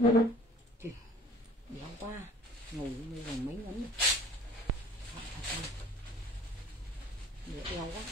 béo quá ngủ bây mấy ngấm rồi quá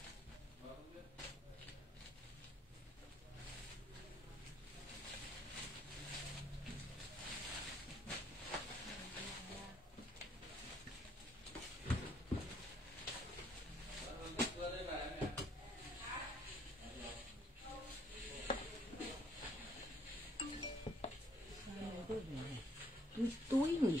Cái túi nhỉ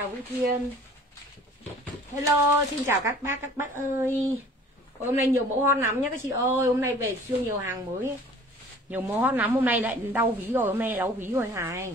chào Vũ Thiên. Hello, xin chào các bác, các bác ơi. Ôi, Hôm nay nhiều mẫu hot lắm nhá các chị ơi. Hôm nay về siêu nhiều hàng mới. Nhiều mẫu hot lắm, hôm nay lại đau ví rồi Hôm nay lại đau ví rồi Hải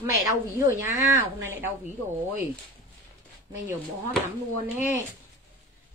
Mẹ đau ví rồi nha Hôm nay lại đau ví rồi. Hôm nay nhiều mẫu hot lắm luôn ấy.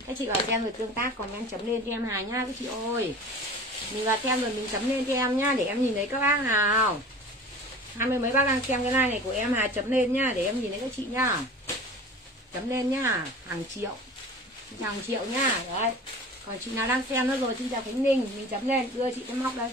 Các chị vào xem rồi tương tác comment chấm lên cho em Hải nhá các chị ơi. Mình vào xem rồi mình chấm lên cho em nhá Để em nhìn thấy các bác nào hai mươi mấy bác đang xem cái like này của em Hà chấm lên nhá để em nhìn thấy các chị nhá. Chấm lên nhá hàng triệu. Hàng triệu nhá đấy. Còn chị nào đang xem nữa rồi xin chào Khánh Ninh mình chấm lên. Đưa chị cái móc đây.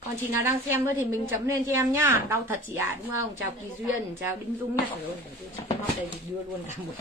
Còn chị nào đang xem nữa thì mình chấm lên cho em nhá. Đau thật chị ạ à, đúng không? Chào Kỳ Duyên chào Đinh Dung nhá. Ôi, để tôi chị cái móc đây thì đưa luôn cả một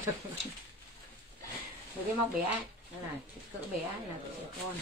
một cái móc bé. Ấy. đây là cỡ bé ấy là trẻ con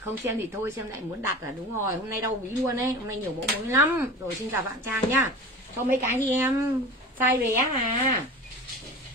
không xem thì thôi, xem lại muốn đặt là đúng rồi. Hôm nay đau ví luôn đấy hôm nay nhiều mẫu mới lắm. Rồi xin chào bạn trang nhá. Có mấy cái thì em sai bé à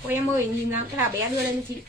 ôi, em ơi, nhìn nào cái là bé đưa lên cho chị.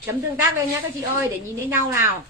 Chấm tương tác lên nhá các chị ơi, để nhìn thấy nhau nào.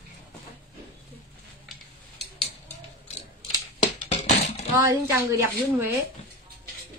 Rồi, xin chào người đẹp Nguyễn Huế.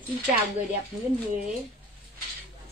Xin chào người đẹp Nguyễn Huế.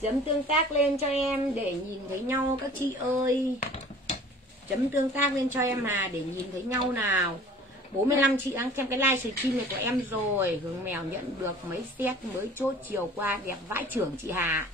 Chấm tương tác lên cho em để nhìn thấy nhau các chị ơi chấm tương tác lên cho em Hà để nhìn thấy nhau nào. 45 chị đang xem cái live stream này của em rồi. Hướng mèo nhận được mấy set mới chốt chiều qua, đẹp vãi trưởng chị Hà.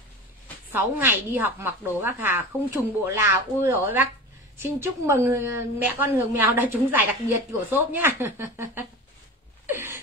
6 ngày đi học mặc đồ bác Hà, không trùng bộ nào Ui rồi bác. Xin chúc mừng ờ, mẹ con hướng Mèo đã trúng giải đặc biệt của shop nhá.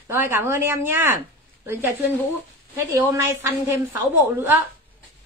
Rồi, cảm ơn em nhá. Rồi, chào chuyên Vũ. Thế thì hôm nay săn thêm 6 bộ nữa.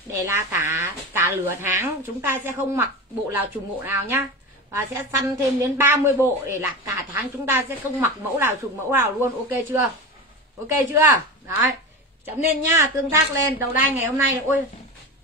Để là cả cả lửa tháng, chúng ta sẽ không mặc bộ nào trùng bộ nào nhá và sẽ săn thêm đến 30 bộ để là cả tháng chúng ta sẽ không mặc mẫu nào, trùng mẫu nào luôn. Ok chưa? Ok chưa? Đấy. Chấm lên nhá, tương tác lên. Đầu đai ngày hôm nay, ôi,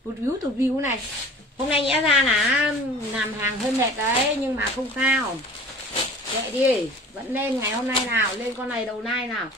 tụt víu tụt víu này. Hôm nay nhẽ ra là làm hàng hơi mệt đấy, nhưng mà không sao. Vậy đi, vẫn lên ngày hôm nay nào, lên con này đầu nai nào.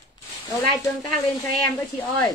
Đầu nai tương tác lên cho em, các chị ơi.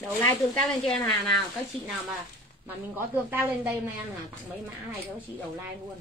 Đầu nai tương tác lên cho em hà nào? Các chị nào mà mà mình có tương tác lên đây hôm nay em là tặng mấy mã này cho các chị đầu like luôn.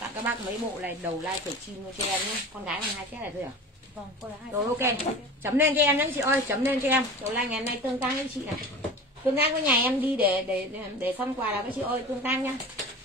Tặng các bác mấy bộ này đầu like khởi chim cho em nhé. Con gái còn hai set này thôi à? Vâng, cô là hai rồi ok. Chấm lên cho em nhé chị ơi chấm lên cho em. Đầu like ngày hôm nay tương tác với chị này. Tương tác với nhà em đi để để để, để xong quà là các chị ơi tương tác nhá.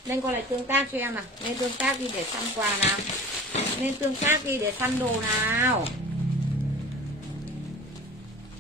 Lên con này tương tác cho em nào lên tương tác đi để săn quà nào. Lên tương tác đi để săn đồ nào.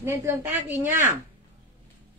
Lên tương tác đi nhá.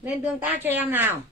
Lên tương tác cho em nào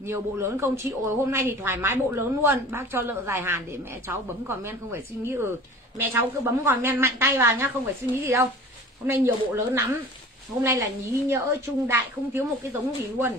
nhiều bộ lớn không? Chị ôi hôm nay thì thoải mái bộ lớn luôn. Bác cho lợ dài hàn để mẹ cháu bấm comment không phải suy nghĩ ừ. Mẹ cháu cứ bấm comment mạnh tay vào nhá không phải suy nghĩ gì đâu. Hôm nay nhiều bộ lớn lắm. Hôm nay là nhí nhỡ trung đại không thiếu một cái giống gì luôn.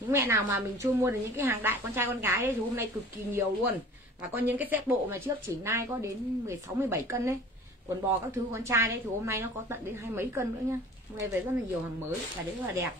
Những mẹ nào mà mình chưa mua được những cái hàng đại con trai con gái đấy thì hôm nay cực kỳ nhiều luôn. Và có những cái set bộ mà trước chỉ nai có đến 16 17 cân đấy quần bò các thứ con trai đấy thì hôm nay nó có tận đến hai mấy cân nữa nhá. Hôm nay về rất là nhiều hàng mới và đấy là đẹp.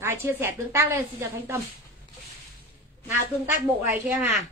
Rồi, chia sẻ tương tác lên xin chào thanh tâm nào tương tác bộ này cho em à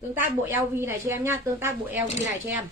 tương tác bộ LV này cho em nhá tương tác bộ LV này cho em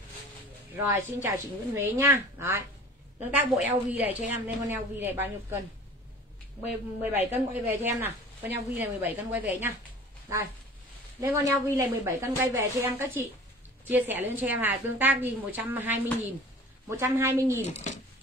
rồi xin chào chị Nguyễn Huế nhá. Đấy. tương tác bộ LV này cho em lên con LV này bao nhiêu cân? 17 cân quay về cho em nào. Con LV này 17 cân quay về nhá. Đây. Lên con LV này 17 cân quay về cho em các chị chia sẻ lên cho em hà tương tác đi 120 nghìn. 120 nghìn.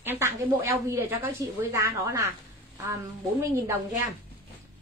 Em tặng cái bộ LV này cho các chị với giá đó là à, um, 40 nghìn đồng cho em.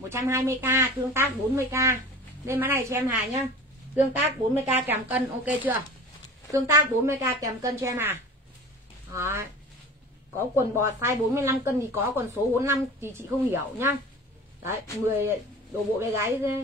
120k tương tác 40k lên mã này cho em Hà nhá. Tương tác 40k kèm cân, ok chưa? Tương tác 40k kèm cân cho em Hà Đấy. có quần bò size 45 cân thì có, còn số 45 thì chị không hiểu nhá. Đấy 10 đồ bộ bé gái ừ,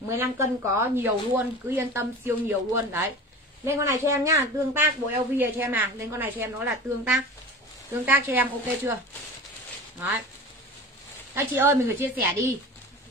15 cân có nhiều luôn, cứ yên tâm siêu nhiều luôn, đấy. Lên con này cho em nhá, tương tác bộ LV này cho em hà lên con này cho em nó là tương tác. Tương tác cho em, ok chưa? Đấy. Các chị ơi, mình phải chia sẻ đi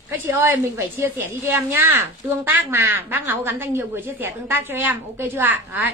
các chị ơi mình phải chia sẻ đi cho em nhá. Tương tác mà. Bác nào có gắn thanh nhiều người chia sẻ tương tác cho em. Ok chưa ạ? Đấy.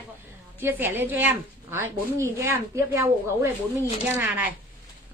Chia sẻ lên cho em. Đấy 40 nghìn cho em. Tiếp theo bộ gấu này 40 nghìn cho em là này.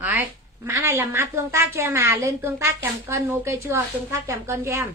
Đấy. Mã này là mã tương tác cho em là lên tương tác kèm cân ok chưa? Tương tác kèm cân cho em.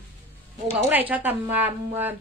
Bộ gấu này cho tầm à, uh,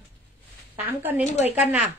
8 à, cân đến 10 cân nào.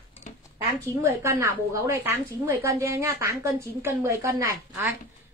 8 9 10 cân nào. Bộ gấu này 8 9 10 cân cho em nhá. 8 cân 9 cân 10 cân này. Đấy.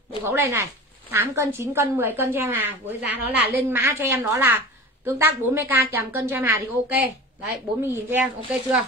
Bộ gấu này này. 8 cân 9 cân 10 cân cho em Hà với giá đó là lên mã cho em đó là tương tác 40k kèm cân cho em Hà thì ok. Đấy 40.000 cho em, ok chưa?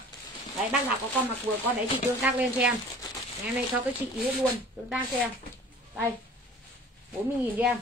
Đấy, bác nào có con mặc vừa con đấy thì tương tác lên cho em. Em này cho các chị ý hết luôn, tương tác cho em. Đây 40.000 cho em.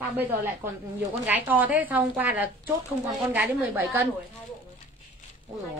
Sao bây giờ lại còn nhiều con gái to thế? Sao hôm qua là chốt không còn con gái đến 17 cân? Ôi dồi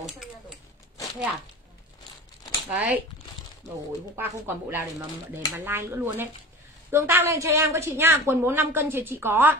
thế à? Đấy. Rồi, hôm qua không còn bộ nào để mà để mà like nữa luôn đấy tương tác lên cho em các chị nhá. Quần 45 cân thì chị có.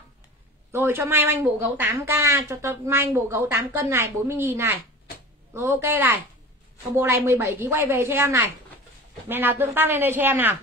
Rồi cho may anh bộ gấu 8k cho may anh bộ gấu 8 cân này 40 nghìn này. Rồi ok này. Còn bộ này 17 kg quay về cho em này. Mẹ nào tương tác lên đây cho em nào.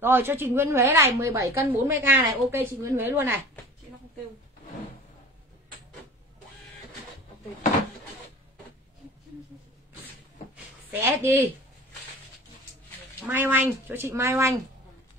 Rồi cho chị Nguyễn Huế này 17 cân 40k này. Ok chị Nguyễn Huế luôn này. Sẽ đi. Mai Oanh cho chị Mai Oanh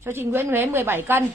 cho chị Nguyễn Huế 17 cân.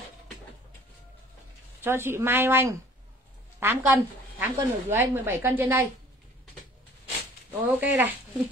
Cho chị Mai Oanh 8 cân. 8 cân ở dưới 17 cân trên đây. Rồi ok này.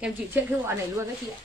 Em chị chết cái bọn này luôn các chị ạ.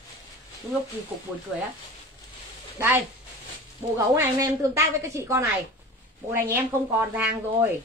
Lúc kỳ cục buồn cười á. Đây, bộ gấu này em tương tác với các chị con này. Bộ này nhà em không còn hàng rồi.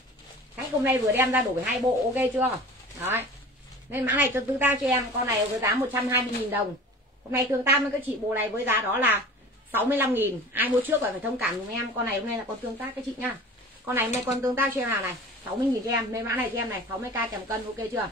Khách hôm nay vừa đem ra đổi hai bộ, ok chưa? Đấy. Nên mã này cho tương tác cho em, con này với giá 120.000 đồng. Hôm nay tương tác với các chị bộ này với giá đó là 65 nghìn. Ai mua trước phải phải thông cảm cùng em. Con này hôm nay là con tương tác các chị nhá. Con này hôm nay con tương tác cho em hàng này? 60 nghìn cho em. Nên mã này cho em này. 60k kèm cân ok chưa?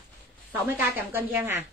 60k kèm cân cho em hà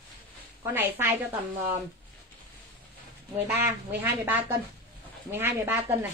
con này size cho tầm uh, 13 12 13 cân. 12 13 cân này.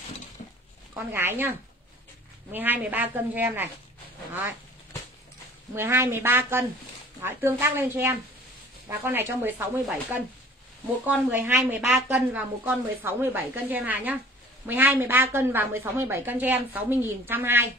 Con gái nhá. 12 13 cân cho em này. Đấy. 12 13 cân. Đấy, tương tác lên cho em. Và con này cho 16 17 cân một con 12 13 cân và một con 16 17 cân cho em Hà nhá. 12 13 cân và 16 17 cân cho em 60 000 120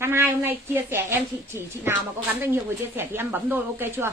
120 hôm nay chia sẻ em chị chỉ chị nào mà có gắn danh hiệu người chia sẻ thì em bấm thôi ok chưa?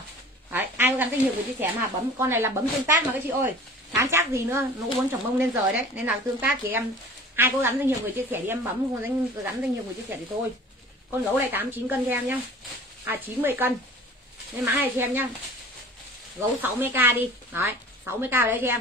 Đấy, ai có gắn danh hiệu người chia sẻ mà bấm con này là bấm tương tác mà các chị ơi. Chán chắc gì nữa nó uống chồng mông lên rồi đấy nên là tương tác thì em ai có gắn danh hiệu người chia sẻ thì em bấm không danh gắn danh hiệu người chia sẻ thì thôi. Con gấu này 89 cân cho em nhá. À 90 cân. Nên mã này cho em nhá. Gấu 60k đi. Đấy. 60k đấy cho em.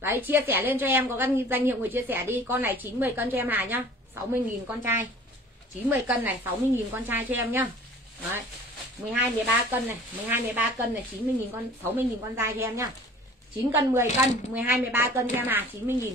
Đấy, chia sẻ lên cho em, có gắn danh hiệu người chia sẻ đi. Con này 90 cân cho em Hà nhá. 60.000 con trai. 90 cân này 60.000 con trai cho em nhá. Đấy 12 13 cân này 12 13 cân này 90.000 con 60.000 con trai cho em nhá. 9 cân 10 cân 12 13 cân cho em à 90.000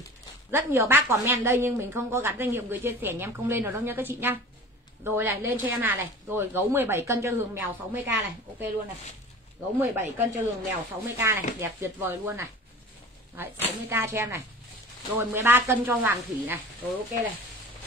rất nhiều bác comment đây nhưng mình không có gắn danh hiệu người chia sẻ nhé, em không lên được đâu nhá các chị nhá. Rồi này lên cho em à này. Rồi gấu 17 cân cho hường mèo 60k này. Ok luôn này gấu 17 cân cho đường mèo 60k này đẹp tuyệt vời luôn này. Đấy, 60k cho em này. Rồi 13 cân cho hoàng thủy này. Rồi ok này.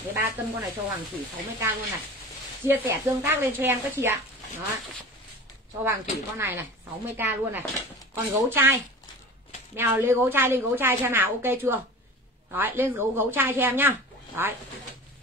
13 cân con này cho hoàng thủy 60k luôn này. Chia sẻ tương tác lên cho em các chị ạ. Đó. Cho hoàng thủy con này này 60k luôn này. Còn gấu trai. Mèo lên gấu trai lên gấu trai cho nào ok chưa? Đấy lên gấu gấu trai cho em nhá. Đấy.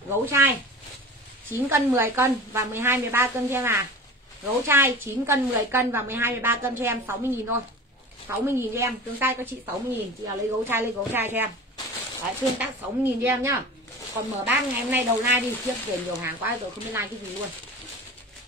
Gấu trai 9 cân 10 cân và 12 13 cân cho em à gấu trai 9 cân 10 cân và 12 13 cân cho em 60.000 thôi. 60.000 cho em, tương tác có chị 60.000 chị nào lấy gấu trai lấy gấu trai cho em. Đấy, tương tác 60.000 cho em nhá. Còn mở bát ngày hôm nay đầu like đi, trước về nhiều hàng quá rồi không biết like cái gì luôn.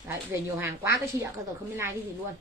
Đấy, về nhiều hàng quá, các chị ạ rồi không biết like cái gì luôn.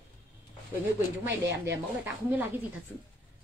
Về như quỳnh, chúng mày đèn đèn mẫu này tao không biết like cái gì thật sự.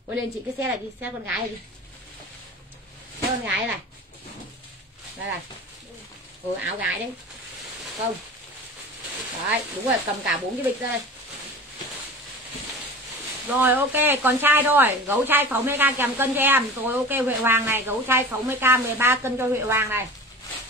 Quay lên chị cái xe này đi, xe con gái này đi. Xe con gái này. Đây này. Ừ áo gái đấy. Không đấy đúng rồi cầm cả bốn cái bịch ra đây Rồi ok, còn chai thôi, gấu chai 60k kèm cân cho em. Rồi ok Huệ Hoàng này, gấu chai 60k 13 cân cho Huệ Hoàng này.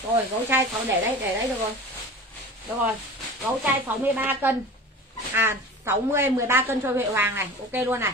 Rồi gấu chai 6 để đây, để đấy được rồi. Được rồi. Gấu chai 63 cân. À 60 13 cân cho Huệ Hoàng này, ok luôn này.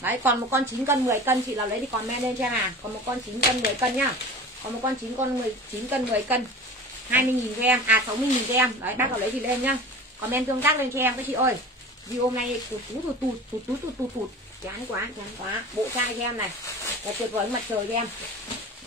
Đấy, còn một con 9 cân 10 cân chị nào lấy thì comment lên cho em à. Còn một con 9 cân 10 cân nhá. Còn một con 9 con 9 cân 10 cân. 20 000 cho em, à 60 000 cho em. Đấy, bác nào lấy thì lên nhá. Comment tương tác lên cho em các chị ơi. Vì hôm nay tụt tụt tụt tụt tụt tụt tụt tụt tụt. Chán quá chán quá. Bộ chai cho em này. Là tuyệt vời mặt trời cho em.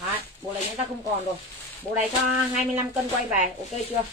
Đấy, bộ này chúng ta không còn rồi. Bộ này cho 25 cân quay về. Ok chưa?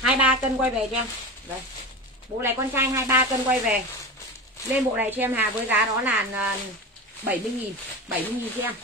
23 cân quay về cho em. Đây. Bộ này con trai 23 cân quay về. Lên bộ này cho em Hà với giá đó là à, 70.000 70.000 cho em.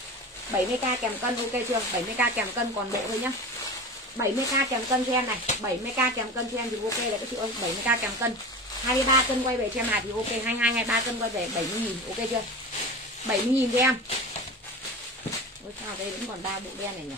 70k kèm cân ok chưa? 70k kèm cân còn bộ thôi nhá. 70k kèm cân cho em này. 70k kèm cân cho em thì ok là các chị ơi 70k kèm cân. 23 cân quay về cho em Hà thì ok 22 23 cân quay về 70 nghìn ok chưa? 70 nghìn cho em. Ôi sao đây vẫn còn ba bộ đen này nhỉ?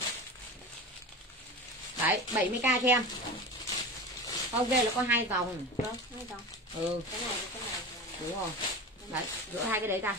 Đấy 70k cho em. Đây là có hai dòng. Vâng, hai dòng. Ừ. Cái này cái này. Đúng rồi. Đấy giữa hai cái đấy ra.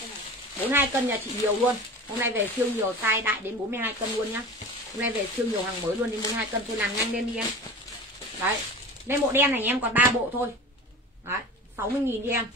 Cái này. 42 cân nhà chị nhiều luôn Hôm nay về siêu nhiều size đại đến 42 cân luôn nhá. Hôm nay về siêu nhiều hàng mới luôn đến 42 cân. Tôi làm nhanh lên đi em. Đấy. Đây bộ đen này em còn 3 bộ thôi. Đấy 60 nghìn đi em.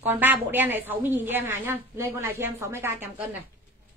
Còn 3 bộ đen này 60 nghìn đi em Hà nhá. Lên con này cho em 60k kèm cân này.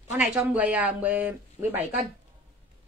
Con này cho 10, 10 17 cân.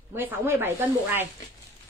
16 17 cân bộ này.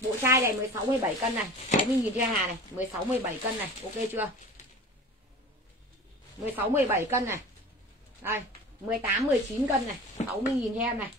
Bộ chai này 16 17 cân này. 60 nghìn đi em Hà này. 16 17 cân này. Ok chưa? 16 17 cân này. Đây. 18 19 cân này 60.000 cho em này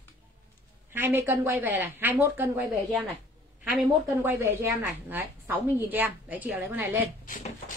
20 cân quay về này 21 cân quay về cho em này 21 cân quay về cho em này đấy 60.000 cho em. Đấy chị lấy con này lên.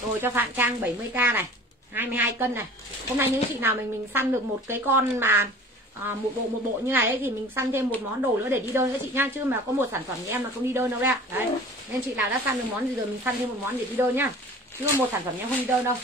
Rồi cho Phạm Trang 70k này 22 cân này. Hôm nay những chị nào mình mình săn được một cái con mà à, một bộ một bộ như này ấy, thì mình săn thêm một món đồ nữa để đi đơn các chị nha chứ mà có một sản phẩm như em mà không đi đơn đâu đấy ạ. Đấy nên chị nào đã săn được món gì rồi mình săn thêm một món để đi đơn nhá. Chứ một sản phẩm em không đi đơn đâu.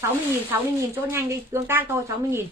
60 nghìn 60 nghìn chốt nhanh đi tương tác thôi 60 nghìn.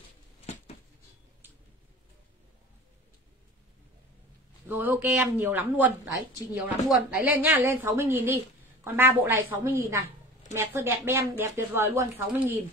Rồi, ok, em nhiều lắm luôn. Đấy, chị nhiều lắm luôn. Đấy, lên nhá, lên 60 nghìn đi. Còn ba bộ này 60 nghìn này. Mẹt sơn đẹp bem đẹp tuyệt vời luôn 60 nghìn.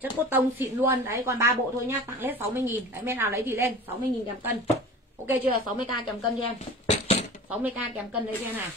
Chất cốt tông xịn luôn. Đấy, còn ba bộ thôi nhá, tặng lên 60 nghìn. Đấy bên nào lấy thì lên 60 nghìn kèm cân. Ok chưa? 60k kèm cân cho em. 60k kèm cân đấy cho em nào.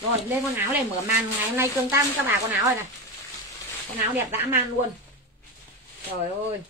Rồi, lên con áo này, mở màn Ngày hôm nay tương Tam cho bà con áo này này. Con áo đẹp dã man luôn. Trời ơi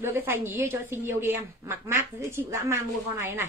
đưa cái xanh nhí cho xinh yêu đi em. Mặc mát dễ chịu dã man luôn con này này.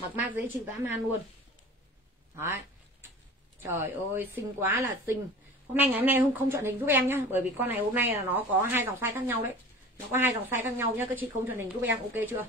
Mặc mát dễ chịu dã man luôn. Đấy. Trời ơi xinh quá là xinh. Hôm nay ngày hôm nay không không chọn hình giúp em nhá bởi vì con này hôm nay là nó có hai dòng size khác nhau đấy. Nó có hai dòng size khác nhau nhá các chị không chọn hình giúp em ok chưa?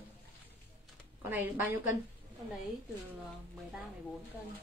Con này bao nhiêu cân? Con đấy từ 13 14 cân.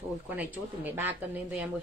Thôi con này chốt từ 13 cân lên thôi em ơi.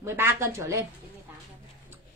13 cân trở lên. Đến 18 cân.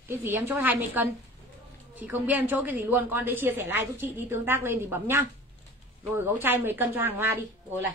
Cái gì em chốt 20 cân chị không biết em chốt cái gì luôn. Con đấy chia sẻ like giúp chị, đi tương tác lên thì bấm nhá. Rồi, gấu chai 10 cân cho hàng hoa đi. Rồi này,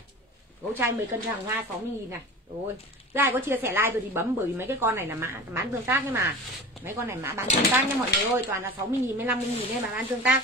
gấu chai 10 cân cho hàng hoa 60 nghìn này. Rồi cái ai có chia sẻ like rồi thì bấm, bởi vì mấy cái con này là mã, bán tương tác ấy mà. Mấy con này mã bán tương tác nhá mọi người ơi. Toàn là 60 nghìn 15 nghìn nên mà bán tương tác.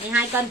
12 cân.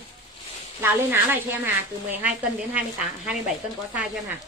Nào, lên áo này cho em Hà. Từ 12 cân đến 28 27 cân có size cho em Hà.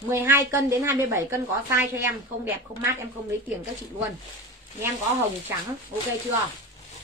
12 cân đến 27 cân có size cho em. Không đẹp, không mát, em không lấy tiền các chị luôn. Em có hồng, trắng, ok chưa?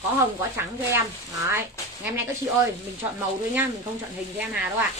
Có hồng có trắng cho em. Đấy. Ngày hôm nay các chị ơi mình chọn màu thôi nhá. Mình không chọn hình cho em Hà đâu ạ.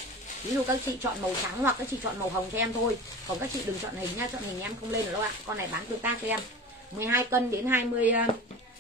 Ví dụ các chị chọn màu trắng hoặc các chị chọn màu hồng cho em thôi. Còn các chị đừng chọn hình nhá. Chọn hình em không lên được đâu ạ. Con này bán tương tác cho em. 12 cân đến 20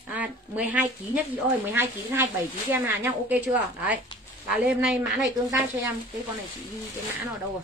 à, 12 kg nhất chị ơi. 12 kg đến 27 kg cho em Hà nhá. Ok chưa? Đấy. Và lên nay mã này tương tác cho em. Cái con này chị cái mã nào đâu rồi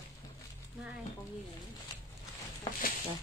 ghi đấy Rồi.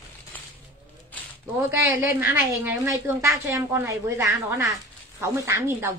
Ok, lên mã này ngày hôm nay tương tác cho em. Con này với giá đó là 68.000 đồng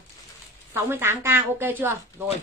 68k ok chưa? Rồi,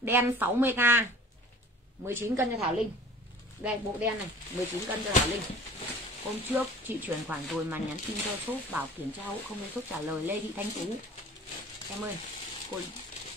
đen 60k 19 cân cho Thảo Linh Đây, bộ đen này 19 cân cho Thảo Linh Hôm trước chị chuyển khoản rồi mà nhắn tin cho shop bảo kiểm tra hộ không nên shop trả lời Lê Thị Thanh Tú Em ơi, của,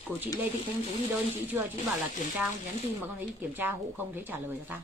của chị Lê Thị Thanh Tú đi đơn chị chưa? Chị bảo là kiểm tra nhắn tin mà con thấy kiểm tra hộ không thấy trả lời là sao?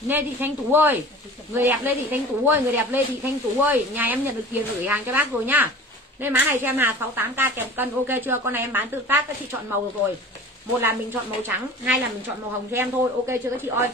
Lê Thị Thanh Tú ơi, Người đẹp Lê Thị Thanh Tú ơi, Người đẹp Lê Thị Thanh Tú ơi. Nhà em nhận được tiền gửi hàng cho bác rồi nhá. Lên mã này cho em là 68k kèm cân, Ok chưa? Con này em bán tự tác Các chị chọn màu được rồi. Một là mình chọn màu trắng, Hai là mình chọn màu hồng cho em thôi, Ok chưa các chị ơi?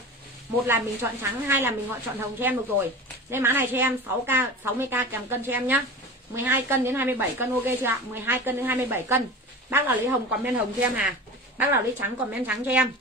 Một là mình chọn trắng, hai là mình gọi chọn hồng cho em được rồi. Lên mã này cho em 6k 60k kèm cân cho em nhá. 12 cân đến 27 cân, ok chưa ạ? 12 cân đến 27 cân. Bác nào lấy hồng comment hồng cho em à? Bác nào lấy trắng comment trắng cho em?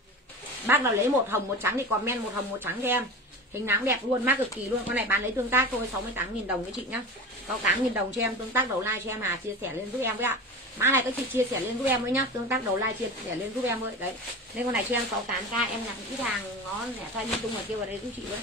Bác nào lấy một hồng một trắng thì comment một hồng một trắng cho em. Hình dáng đẹp luôn mát cực kỳ luôn. Con này bán lấy tương tác thôi 68.000 đồng với chị nhá. 68.000 đồng cho em, tương tác đầu like cho em à chia sẻ lên giúp em với ạ. Mã này các chị chia sẻ lên giúp em với nhá, tương tác đầu like chia sẻ lên giúp em với. Đấy, nên con này cho em 68k em nhặt ít hàng nó rẻ thay liên tung vào kia vào đây giúp chị với.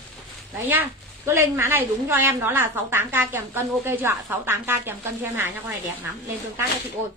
Đấy nhá, cứ lên mã này đúng cho em, đó là 68k kèm cân, ok chưa ạ? 68k kèm cân cho em hà nha con này đẹp lắm. Lên tương tác các chị ôi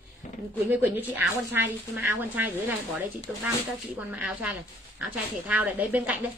quỳnh với quỳnh như chị áo con trai đi. Mà áo con trai dưới này. Bỏ đây, chị tôi bao với các chị còn mà áo trai này. Áo trai thể thao này. Đây, bên cạnh đây.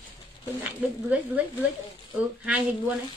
Bên cạnh, bên dưới dưới dưới. Ừ hai hình luôn đấy.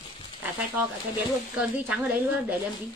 Cả size to, cả size bé luôn. Còn ghi trắng ở đấy nữa, để làm gì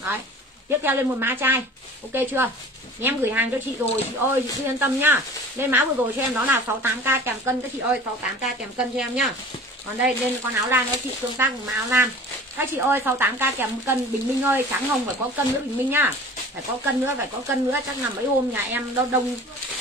đấy. Tiếp theo lên một má chai ok chưa? Em gửi hàng cho chị rồi. Chị ơi, chị cứ yên tâm nhá. Lên má vừa rồi cho em đó là 68k kèm cân. Các chị ơi 68k kèm cân cho em nhá còn đây lên con áo lam các chị tương tác mà áo lam. Các chị ơi 68k kèm cân bình minh ơi trắng hồng phải có cân nữa bình minh nhá. Phải có cân nữa phải có cân nữa chắc là mấy hôm nhà em nó đông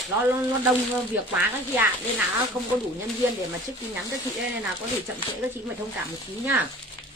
nó, nó đông việc quá các chị ạ. À. nên là không có đủ nhân viên để mà trước tin nhắn các chị đây nên là có thể chậm trễ các chị phải thông cảm một tí nhá.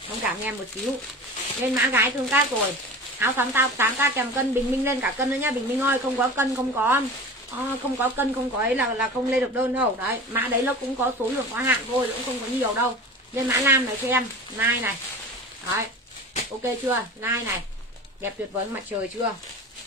Thông cảm em một xíu. Lên mã gái tương tác rồi. Áo sắm tao tám k kèm cân bình minh lên cả cân nữa nhá bình minh ơi không có cân không có à, không có cân không có ấy là là không lên được đơn đâu. Đấy mã đấy nó cũng có số lượng có hạn thôi cũng không có nhiều đâu. Lên mã lam này cho em nai này. Đấy ok chưa? Nai này đẹp tuyệt vời mặt trời chưa?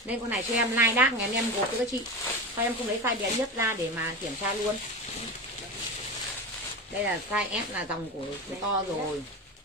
Nên con này cho em like đát ngày em gộp cho các chị. Sao em không lấy size bé nhất ra để mà kiểm tra luôn? Đây là size S là dòng của to rồi.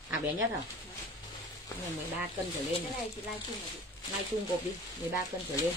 à bé nhất à này 13 cân trở lên này. Cái này chị like chung hả? Like chung gộp đi, 13 cân trở lên.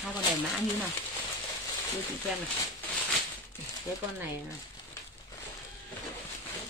Hai con này mã như nào? Đưa chị xem này. Cái con này này.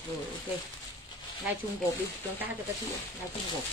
Rồi ok. Like chung gộp đi, tương tác cho các chị. Like chung gộp.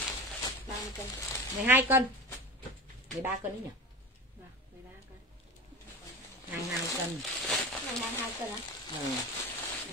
30 cân. 12 cân. 13 cân đấy nhỉ? Vâng, 13 cân. 22 cân. Cái này 22 cân á? Ờ.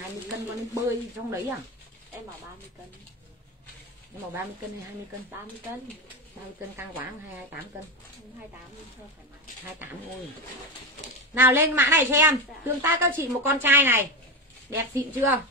20 cân con bơi trong đấy à? Em bảo 30 cân. Nhưng mà 30 cân hay 20 cân? 30 cân. 30 cân căng quá không? 28 cân. 28 thôi thoải mái. 28 thôi. Nào lên mã này cho em. Tương tác các chị một con trai này. Đẹp xịn chưa?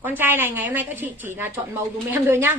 Con trai này ngày hôm nay các chị chỉ là chọn màu dùm em thôi nhá.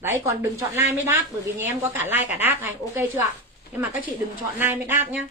Đấy còn đừng chọn like mới đáp bởi vì nhà em có cả like cả đáp này, ok chưa ạ? Nhưng mà các chị đừng chọn like mới đáp nhá.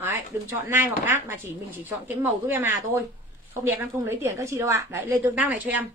Đấy, đừng chọn like hoặc đáp mà chỉ mình chỉ chọn cái màu giúp em à thôi. Không đẹp em không lấy tiền các chị đâu ạ. Đấy lên tương tác này cho em.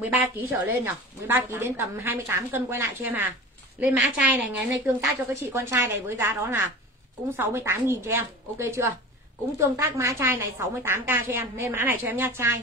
13 kg trở lên nhỉ? 13 kg đến tầm 28 cân quay lại cho em à. Lên mã chai này ngày hôm nay tương tác cho các chị con trai này với giá đó là cũng 68 000 cho em. Ok chưa? Cũng tương tác mã chai này 68k cho em. Lên mã này cho em nhá, chai.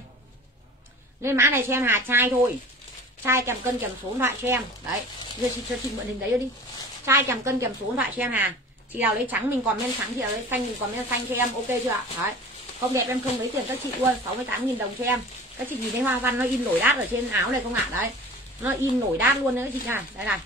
Lên mã này cho em hà chai thôi. Chai kèm cân kèm số điện thoại cho em. Đấy, giờ chị cho chị mượn hình đấy đi. Chai kèm cân kèm số điện thoại cho em hà. Chị nào lấy trắng mình còn men trắng, chị nào lấy xanh mình còn men xanh cho em. Ok chưa ạ? Đấy. Không đẹp em không lấy tiền các chị luôn, 68 000 đồng cho em. Các chị nhìn thấy hoa văn nó in nổi đát ở trên áo này không ạ? à? Đấy. Nó in nổi đát luôn đấy các chị này. Đây này.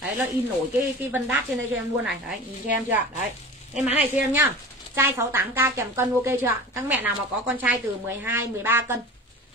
Đấy nó in nổi cái cái vân đát trên đây cho em luôn này. Đấy, nhìn cho em chưa? Đấy. Cái mã này cho em nhá. Chai 68k kèm cân ok chưa ạ? Các mẹ nào mà có con trai từ 12 13 cân,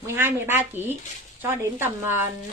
12 13 kg cho đến tầm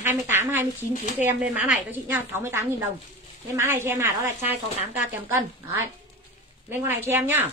28 29 kg cho em lên mã này các chị nhá, 68 000 đồng. Lên mã này cho em à đó là chai 68k kèm cân. Đấy. Lên con này cho em nhá.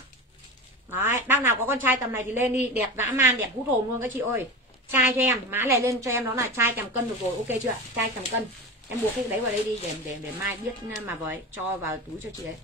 Đấy, bác nào có con trai tầm này thì lên đi, đẹp dã man, đẹp hút hồn luôn các chị ơi. trai cho em, mã này lên cho em đó là trai kèm cân được rồi, ok chưa trai kèm cân. Em buộc cái đấy vào đây đi để để để mai biết mà với cho vào túi cho chị đấy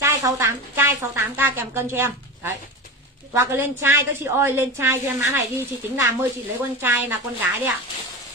Trai 68, trai 68k kèm cân cho em. Đấy. Hoặc là lên trai các chị ơi, lên trai cho em mã này đi, chị tính là ơi chị lấy con trai là con gái đấy ạ.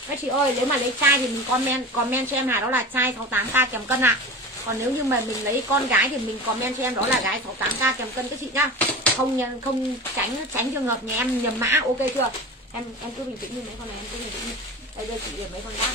Các chị ơi, nếu mà lấy trai thì mình comment comment cho em Hà đó là trai 68k kèm cân ạ. Còn nếu như mà mình lấy con gái thì mình comment cho em đó là gái 68k kèm cân các chị nhá không không tránh tránh trường hợp nhà em nhầm mã ok chưa? Em em cứ bình tĩnh như mấy con này, em cứ bình tĩnh như đây đây, chị để mấy con đát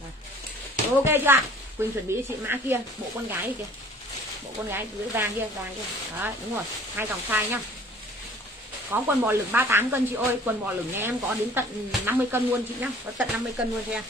này. Ok chưa? Quỳnh chuẩn bị chị mã kia, bộ con gái kìa bộ con gái dưới vàng kia vàng kia. Đó đúng rồi, hai dòng sai nhá. Có quần bò lửng 38 cân chị ơi, quần bò lửng nhà em có đến tận 50 cân luôn chị nhá, có tận 50 cân luôn cho em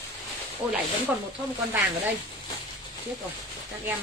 ôi, lại vẫn còn một số một con vàng ở đây. Chết rồi, các em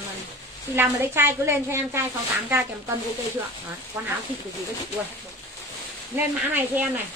chị làm ở đây chai cứ lên cho em chai 68k kèm cân ok chưa? Đó, con áo thịt cái gì các chị luôn lên mã này cho em này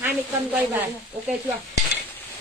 20 cân quay về ok chưa?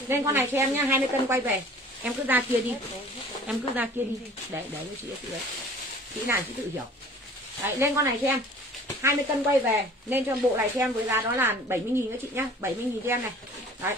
Lên con này cho em nhá 20 cân quay về. Em cứ ra kia đi em cứ ra kia đi. Đấy đấy chị chị đấy chị nào chị tự hiểu. Đấy lên con này cho em 20 cân quay về. Nên cho bộ này cho em với giá đó là 70.000 các chị nhá 70.000 cho em này. Đấy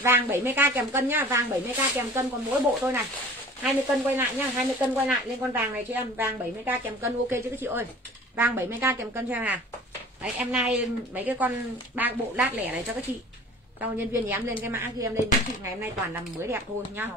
vàng 70k kèm cân nhá vàng 70k kèm cân còn mỗi bộ thôi này. 20 cân quay lại nhá 20 cân quay lại lên con vàng này cho em, vàng 70k kèm cân, ok chứ các chị ơi? Vàng 70k kèm cân cho em à đấy, em nay mấy cái con ba bộ lát lẻ này cho các chị. Sau nhân viên em lên cái mã khi em lên, các chị, ngày hôm nay toàn là mới đẹp thôi nhá.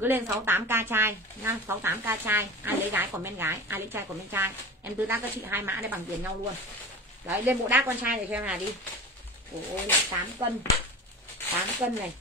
Cứ lên 68k trai nhá 68k trai ai lấy gái comment gái, ai lấy trai comment trai. Em tư tác các chị hai mã để bằng tiền nhau luôn. Đấy, lên bộ đát con trai này cho em hà đi. Ôi 8 cân. 8 cân này.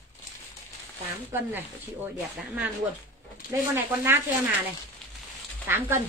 8 cân này chị ơi, đẹp dã man luôn lên con này con đát cho em hà này. 8 cân.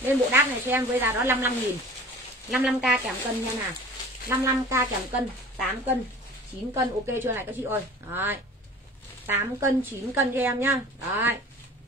Lên bộ đát này cho em với giá đó 55 nghìn. 55k kèm cân nha nào. 55k kèm cân 8 cân 9 cân. Ok chưa này các chị ơi. Đấy. 8 cân 9 cân cho em nhá. Đấy.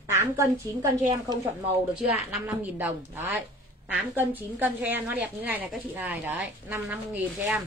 8 cân 9 cân cho em, không chọn màu được chưa ạ? 55.000 đồng. Đấy. 8 cân 9 cân cho em, nó đẹp như này này các chị này. Đấy. 55.000 cho em.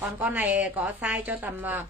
Còn con này có size cho tầm ờ,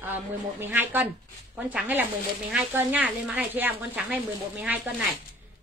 uh, 11 12 cân. Con trắng này là 11 12 cân nhá Lên mã này cho em con trắng này 11 12 cân này.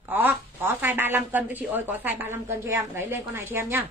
Có có size 35 cân các chị ơi Có size 35 cân cho em. Đấy lên con này cho em nhá.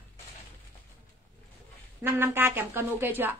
55k kèm cân ok chưa ạ?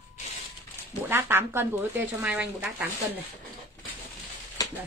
Bộ đá 8 cân của ok cho mai anh bộ đá 8 cân này. Đây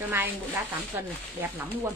cho mai anh bộ đá 8 cân này. Đẹp lắm luôn.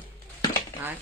Đấy.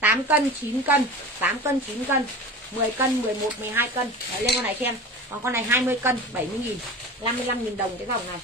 8 cân 9 cân. 8 cân 9 cân. 10 cân 11 12 cân. Đấy, lên con này cho em còn con này 20 cân 70 nghìn 55 nghìn đồng cái vòng này.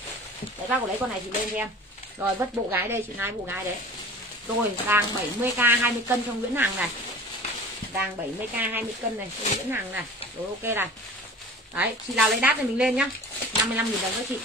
Đấy bác có lấy con này thì lên cho em. Rồi vất bộ gái đây chị hai bộ gái đấy. Rồi vàng 70k 20 cân trong Nguyễn Hằng này. Vàng 70k 20 cân này trong Nguyễn Hằng này. Rồi ok này. Đấy, chị nào lấy đáp thì mình lên nhá. 55 nghìn đồng các chị.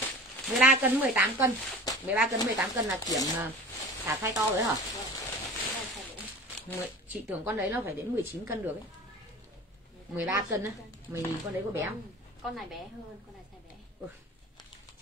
13 cân 18 cân. 13 cân 18 cân là kiểm ờ, cả khai to rồi hả? Chị tưởng con đấy nó phải đến 19 cân được ấy. 13 cân á. Mày nhìn con đấy có bé. không con này bé hơn, con này size bé. Ừ.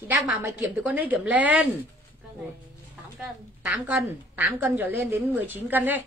Chị đang bảo mày kiểm từ con đấy kiểm lên. Con này 8 cân. 8 cân 8 cân trở lên đến 19 cân đấy.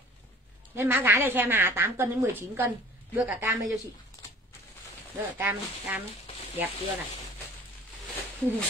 Nên má gái này xem à 8 cân đến 19 cân. Đưa cả cam đây cho chị. Rất là cam cam đẹp chưa này?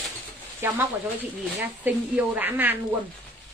Treo móc vào cho các chị nhìn nhá. Xinh yêu dã man luôn.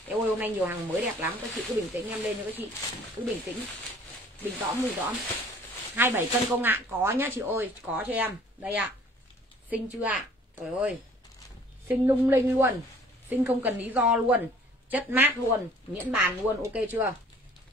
Cái ôi hôm nay nhiều hàng mới đẹp lắm. Các chị cứ bình tĩnh em lên cho các chị. Cứ bình tĩnh. Bình tõm bình tõm. 27 cân công ngạn có nhá chị ơi có cho em. Đây ạ. à. Xinh chưa ạ? À? trời ơi. Xinh lung linh luôn. Xinh không cần lý do luôn. Chất mát luôn. Miễn bàn luôn. Ok chưa?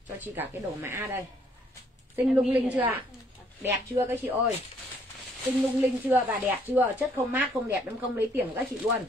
Cho chị cả cái đầu mã đây. Xinh lung linh chưa ạ? đẹp chưa các chị ơi? Tinh lung linh chưa và đẹp chưa? Chất không mát không đẹp em không lấy tiền của các chị luôn.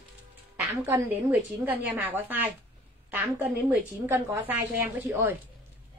8 cân đến 19 cân em mà có sai. 8 cân đến 19 cân có sai cho em các chị ơi.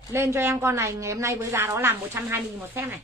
Lên cho em con này ngày hôm nay với giá đó là 120 một set này.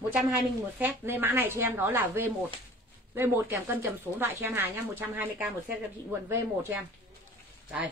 120 một set. Nên mã này cho em đó là V1 V1 kèm cân kèm số loại cho em hàng nhá 120k một set cho chị luôn V1 cho em Đây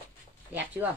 đẹp chưa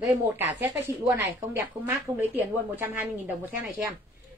V1 cả set các chị luôn này Không đẹp không mát không lấy tiền luôn 120.000 đồng một set này cho em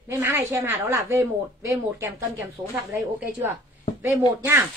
nên mã này cho em hàng đó là V1 V1 kèm cân kèm số loại đây ok chưa V1 nhá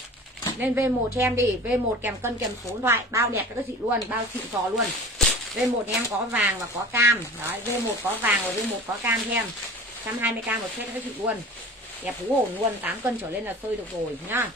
nên V1 cho em đi V1 kèm cân kèm số loại bao đẹp cho các chị luôn bao xịn sò luôn V1 em có vàng và có cam đấy V1 có vàng và V1 có cam cho em 120k một set các chị luôn đẹp hú hồn luôn 8 cân trở lên là sơi được rồi, nhá.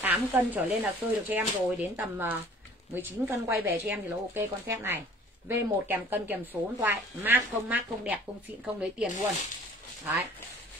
8 cân trở lên là sơi được cho em rồi, đến tầm ờ, 19 cân quay về cho em thì nó ok concept này. V1 kèm cân, kèm số điện thoại, mát không mát, không đẹp, không xịn, không lấy tiền luôn. Đấy.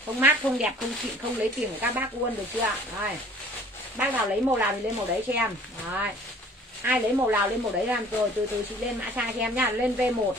Không mát, không đẹp, không xịn, không lấy tiền của các bác luôn, được chưa đấy. bác nào lấy màu nào thì lên màu đấy cho em. Đấy. Ai lấy màu nào lên màu đấy làm rồi, từ từ chị lên mã size cho em nhá. Lên V1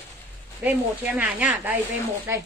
V1 cho em Hà nhá. Đây V1 đây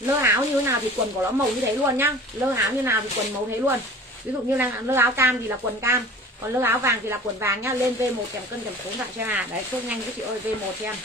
lơ áo như thế nào thì quần của nó màu như thế luôn nhá. Lơ áo như nào thì quần màu thế luôn. Ví dụ như là lơ áo cam thì là quần cam, còn lơ áo vàng thì là quần vàng nhá. Lên V1 kèm cân kèm số lại cho em Hà đấy, chốt nhanh các chị ơi V1 cho em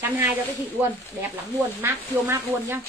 trăm hai cho các chị luôn, đẹp lắm luôn, mát, siêu mát luôn nhá.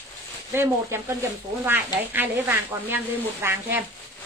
V1 kèm cân kèm số điện thoại. Đấy, ai lấy vàng còn men V1 vàng cho em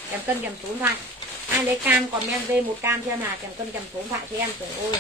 kèm cân kèm số điện thoại ai lấy cam còn men v một cam cho em là kèm cân kèm số điện thoại cho em. Trời ơi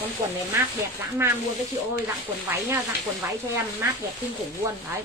con quần này mát đẹp dã man luôn các chị ơi. Dạng quần váy nhá dạng quần váy cho em mát đẹp kinh khủng luôn. Đấy.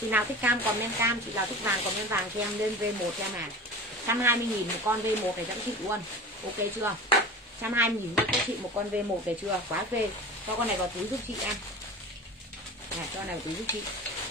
Chị nào thích cam còn men cam chị nào thích vàng còn men vàng cho em lên V1 cho em à 120 nghìn một con V1 này cho các chị luôn. Ok chưa? 120 nghìn các chị một con V1 này chưa? Quá phê. Cho con này vào túi giúp chị em. À, cho này vào túi giúp chị.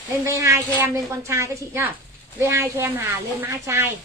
Lên V2 cho em lên con trai các chị nhá. V2 cho em Hà lên mã trai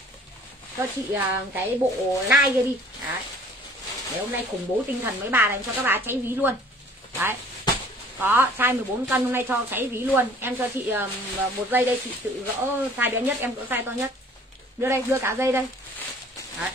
cho chị à, cái bộ like kia đi. Đấy. Để hôm nay khủng bố tinh thần mấy bà này cho các bà cháy ví luôn. Đấy. Có size 14 cân hôm nay cho cháy ví luôn. Em cho chị à, một dây đây chị tự gỡ size bé nhất, em gỡ size to nhất. Đưa đây, đưa cả dây đây. Đấy.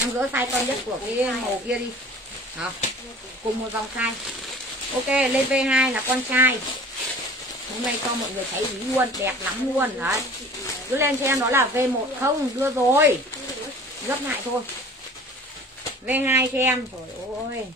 Em gỡ size to nhất của cái màu kia đi. Đó. Cùng một dòng size. Ok, lên V2 là con trai hôm nay cho mọi người thấy ý luôn, đẹp lắm luôn, đấy. Cứ lên xem, đó là V1 không, đưa rồi. Gấp lại thôi. V2 cho em trời ơi.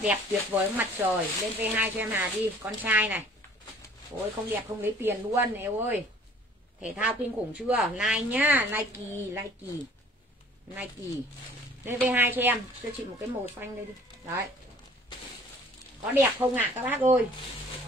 Đẹp tuyệt vời mặt trời. Lên V2 cho em Hà đi, con trai này. Ôi, không đẹp không lấy tiền luôn em ơi. Thể thao kinh khủng chưa? Like nhá like kỳ like kỳ like kỳ lên V2 cho em cho chị một cái màu xanh đây đi. Đấy có đẹp không ạ à, các bác ơi?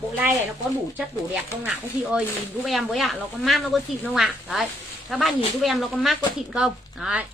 Bộ like này nó có đủ chất đủ đẹp không ạ? À? các chị ơi nhìn giúp em với ạ à, nó có mát nó có xịn không ạ? À? đấy các bác nhìn giúp em nó có mát có xịn không? Đấy.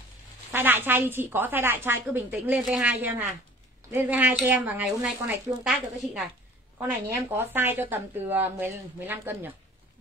Size đại trai đi chị có size đại trai cứ bình tĩnh lên V2 cho em hà lên V2 cho em và ngày hôm nay con này tương tác cho các chị này. Con này nhà em có size cho tầm từ 10 à, 15 cân nhỉ?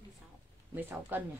16 16 cân nhỉ?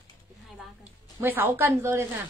23 cân. 16 cân rơi lên nào.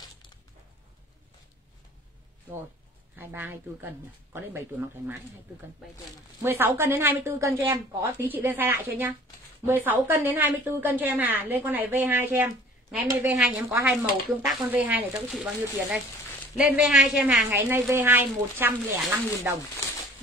Rồi 23 24 cân nhỉ? Có đến 7 tuổi mặc thoải mái 24 cân. 7 tuổi mà. 16 cân đến 24 cân cho em. Có tí chị lên size lại cho em nhá. 16 cân đến 24 cân cho em à. Lên con này V2 cho em. Ngày hôm nay V2 nhà em có hai màu tương tác con V2 này cho các chị bao nhiêu tiền đây? Lên V2 cho em hàng ngày hôm nay V2 105.000 đồng.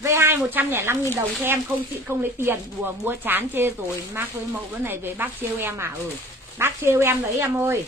V2 105.000 đồng cho em. Không xịn không lấy tiền. Đùa mua chán chê rồi. Mắc với mẫu cái này về bác trêu em à. Ừ. Bác trêu em lấy em ơi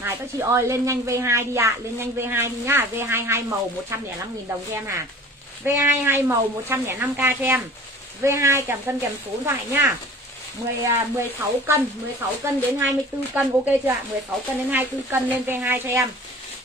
này các chị ơi lên nhanh V2 đi ạ. À. lên nhanh V2 đi nhá. V2 hai màu 105.000 đồng cho em à V2 hai màu 105k cho em. V2 kèm cân kèm số điện thoại nhá. 10, 16 à, cân. 16 cân đến 24 cân. Ok chưa ạ? 16 cân đến 24 cân lên V2 cho em.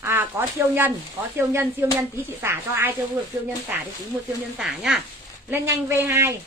À, có siêu nhân có siêu nhân siêu nhân tí chị xả cho. Ai chưa được siêu nhân xả thì tí mua siêu nhân xả nhá. Lên nhanh V2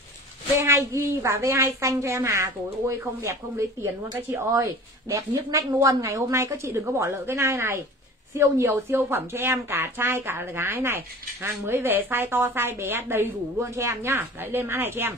V2 ghi và V2 xanh cho em Hà. Trời ơi, không đẹp, không lấy tiền luôn các chị ơi. Đẹp nhức nách luôn. Ngày hôm nay các chị đừng có bỏ lỡ cái này này. Siêu nhiều siêu phẩm cho em, Cả trai, cả gái này. Hàng mới về, size to, size bé, đầy đủ luôn cho em nhá. Đấy, lên mã này cho em.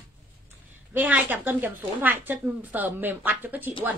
V2 kèm cân, kèm số điện thoại, Chất sờ mềm oặt cho các chị luôn.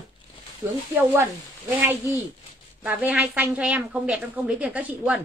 Sướng siêu luôn. V2 ghi và V2 xanh cho em. Không đẹp em không lấy tiền các chị luôn.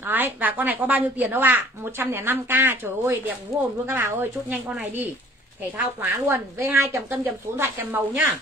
Đấy, và con này có bao nhiêu tiền đâu ạ? à? 105k trời ơi, đẹp ngủ hồn luôn các bà ơi. Chốt nhanh con này đi thể thao quá luôn. V2 kèm cân kèm số điện thoại kèm màu nhá.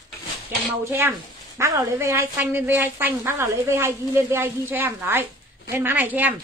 Kèm màu cho em. Bác nào lấy V2 xanh lên V2 xanh bác nào lấy V2 ghi lên V2 ghi cho em. Đấy. Lên má này cho em.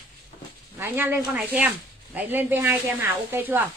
Đấy nhá lên con này cho em. Đấy lên V2 cho em hảo ok chưa?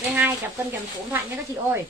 V2 kèm cân kèm số điện thoại nhé các chị ơi.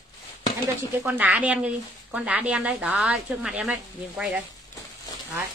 Em cho chị cái con đá đen đi. Con đá đen đấy. Đó trước mặt em đấy. Nhìn quay đây. Đấy.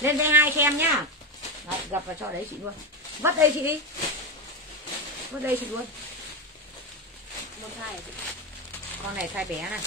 Lên V2 cho em nhá. Đấy, gặp vào cho đấy chị luôn. Vất đây chị đi. Vất đây chị luôn con size con này size bé này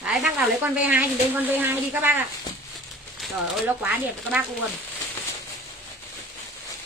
đấy, bác nào lấy con V2 thì lên con V2 đi các bác ạ. Trời ơi, nó quá đẹp, các bác luôn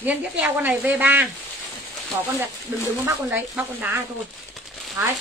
liên tiếp theo con này V3 bỏ con gạch, đừng đừng có bác con đấy bác con đá thôi. Đấy.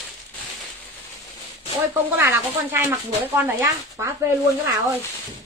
Ôi, không có bà nào có con trai mặc vừa cái con đấy á. Quá phê luôn các bà ơi.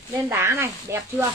Lên đá này, đẹp chưa?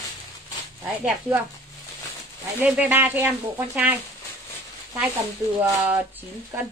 Đấy, đẹp chưa? Đấy, lên V3 cho em, bộ con trai size cầm từ 9 ờ, cân.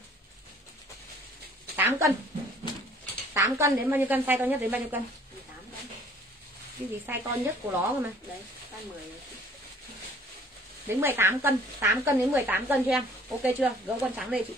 8 cân. 8 cân đến bao nhiêu cân? Size to nhất đến bao nhiêu cân? 18 cân. Cái gì size to nhất của nó cơ mà? Đấy size 10 đến 18 cân. 8 cân đến 18 cân cho em. Ok chưa? Gỡ con trắng đây chị.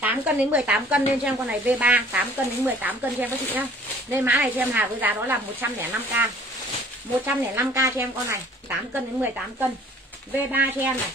8 cân đến 18 cân lên cho em con này V3 8 cân đến 18 cân cho em các chị nhá. Lên mã này cho em Hà với giá đó là 105k 105k cho em con này. 8 cân đến 18 cân. V3 cho em này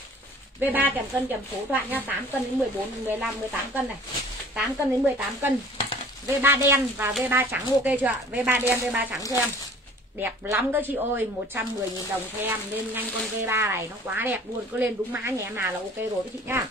V3 kèm cân kèm số thoại nha. 8 cân đến 14 15 18 cân này. 8 cân đến 18 cân. V3 đen và V3 trắng ok chưa V3 đen V3 trắng cho em. Đẹp lắm các chị ơi 110.000 đồng cho em. Lên nhanh con V3 này nó quá đẹp luôn. Cứ lên đúng mã nhà em nào là ok rồi các chị nhá.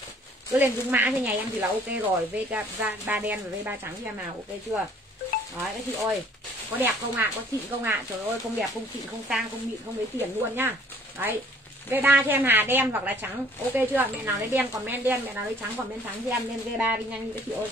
Cứ lên đúng mã cho nhà em thì là ok rồi. V3 đen và V3 trắng cho em nào ok chưa? Đấy các chị ơi Có đẹp không ạ? À? Có xịn không ạ? À? Trời ơi không đẹp, không xịn, không sang, không mịn, không lấy tiền luôn nhá. Đấy. V3 cho em Hà đen hoặc là trắng. Ok chưa? Mẹ nào lấy đen còn đen Mẹ nào lấy trắng còn trắng cho em. Lên V3 đi nhanh các chị ơi.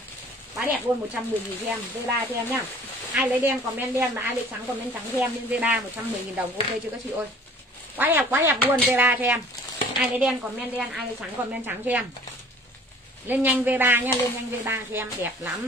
Quá đẹp luôn 110 nghìn cho em. V3 cho em nhá. Ai lấy đen còn đen và ai lấy trắng còn trắng cho em. Lên V3 110 nghìn đồng. Ok chưa các chị ơi? Quá đẹp quá đẹp luôn V3 cho em. Ai lấy đen còn đen Ai lấy trắng còn trắng cho em. Lên nhanh V3 nhá, Lên nhanh V3 cho em. Đẹp lắm.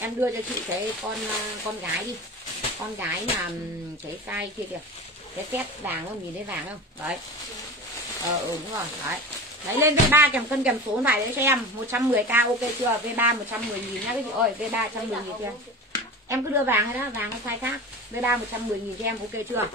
Em đưa cho chị cái con à, con gái đi. Con gái mà cái cai kia kìa cái xét vàng không? Nhìn thấy vàng không? Đấy. Ờ ừ, đúng rồi đấy. Đấy lên V3 kèm cân kèm số này đấy cho em 110k ok chưa? V3 110 nghìn nhá cái chị ơi. V3 110 nghìn chưa em. Cứ đưa vàng hay đó vàng hay sai khác. V3 110 nghìn cho em ok chưa?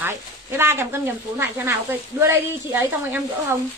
Đấy. V3 kèm cân kèm số này cho nào ok. Đưa đây đi chị ấy xong rồi em gỡ hồng.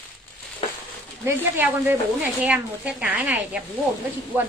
Lên tiếp theo con V4 này cho em một set cái này đẹp hú hồn các chị luôn.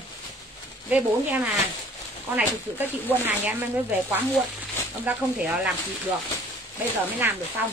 V4 cho em hàng con này thực sự các chị buôn hàng nhà em mới về quá muộn. Ông ta không thể làm kịp được bây giờ mới làm được xong.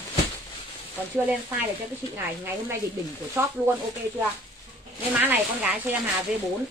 Còn chưa lên size được cho các chị này. Ngày hôm nay thì đỉnh của shop luôn, ok chưa? Cái mã này con gái cho em là V4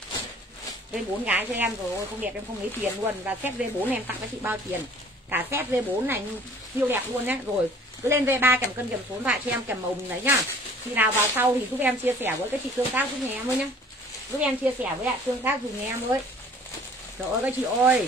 V4 gái cho em rồi, không đẹp em không lấy tiền luôn. Và set V4 em tặng các chị bao tiền? Cả set V4 này siêu đẹp luôn đấy rồi, cứ lên V3 kèm cân kèm số điện thoại cho em, kèm màu mình đấy nhá. Khi nào vào sau thì giúp em chia sẻ với các chị tương tác giúp em với nhá. Giúp em chia sẻ với lại tương tác dùng em với. Trời ơi, các chị ơi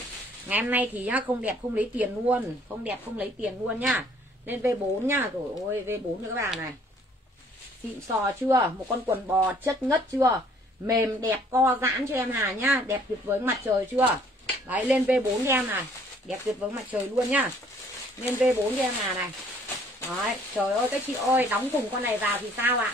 ngày hôm nay thì nhá, không đẹp không lấy tiền luôn. Không đẹp không lấy tiền luôn nhá. Lên V4 nhá. Rồi ôi V4 cho các bạn này. Xịn sò chưa? Một con quần bò chất ngất chưa? Mềm, đẹp, co, giãn cho em Hà nhá. Đẹp tuyệt với mặt trời chưa? Đấy, lên V4 cho em này. Đẹp tuyệt với mặt trời luôn nhá. Lên V4 cho em Hà này. Đấy, trời ơi, các chị ơi, đóng thùng con này vào thì sao ạ?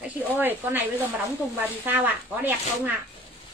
Các chị ơi, con này bây giờ mà đóng thùng vào thì sao ạ? Có đẹp không ạ?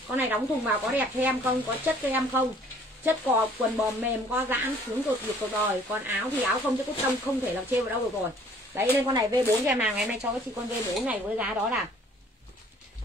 Con này đóng thùng vào có đẹp cho em không? Có chất cho em không? Chất cò quần bò mềm co giãn sướng cực được cuộc đời còn áo thì áo không cho cúc tâm không thể làm chê vào đâu được rồi. Đấy nên con này V4 cho em nào ngày hôm nay cho các chị con V4 này với giá đó là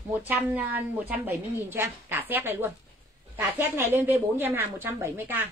100 170 000 cho em. Cả set này luôn. Cả set này lên V4 cho em hàng 170k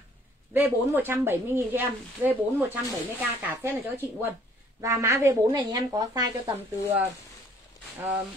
V4 170 000 cho em. V4 170k cả set này cho các chị luôn. Và má V4 này em có size cho tầm từ uh,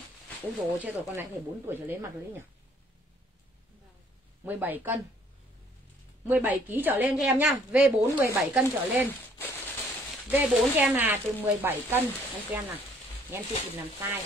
Ôi dồi chết rồi con này phải 4 tuổi trở lên mặt rồi đấy nhỉ? 17 cân. 17 kg trở lên cho em nhá. V4 17 cân trở lên. V4 cho em là từ 17 cân. Anh xem nào. Em chị kịp làm sai.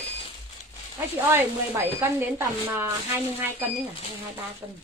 Các chị ơi 17 cân đến tầm ờ, 22 cân đấy nhỉ? 23 cân.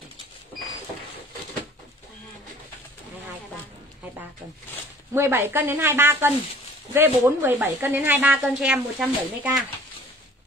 22 cân 23 cân. 17 cân đến 23 cân. V4 17 cân đến 23 cân cho em 170k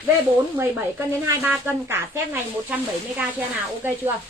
V4 17 cân đến 23 cân. Cả set này 170k cho em nào. Ok chưa?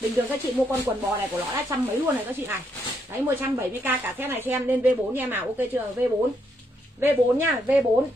Bình thường các chị mua con quần bò này của nó đã trăm mấy luôn này các chị này. Đấy 170k cả set này cho em lên V4 em nào ok chưa? V4 V4 nhá V4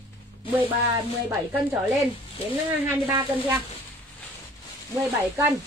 13 17 cân trở lên, đến 23 cân xem. 17 cân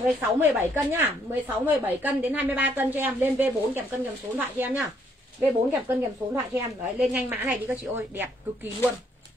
16 17 cân nhá. 16 17 cân đến 23 cân cho em. Lên V4 kèm cân kèm số điện thoại cho em nhá. V4 kèm cân kèm số điện thoại cho em. Đấy, lên nhanh mã này đi các chị ơi. Đẹp cực kỳ luôn.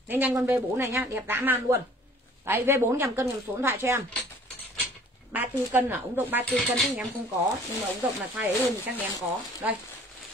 Lên nhanh con V4 này nhá, đẹp dã man luôn. Đấy V4 kèm cân kèm số điện thoại cho em. 34 cân ở ống rộng 34 cân thì em không có. Nhưng mà ống rộng là size ấy hơn thì chắc em có. Đây.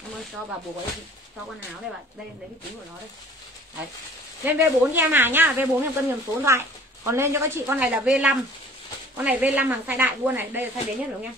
Em ơi, cho bà bố ấy cho con áo đây bạn. Đây lấy cái túi của nó đây. Đấy. Lên V4 cho em hàng nhá. V4 em cân nhầm số điện thoại. Còn lên cho các chị, con này là V5 con này V5 hàng size đại luôn này. Đây là size đến nhất đúng không em?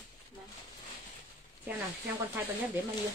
Xem nào, xem con size to nhất đến bao nhiêu.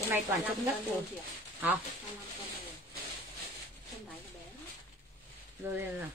Hôm nay toàn chất nhất rồi. Hả? Rồi, đây là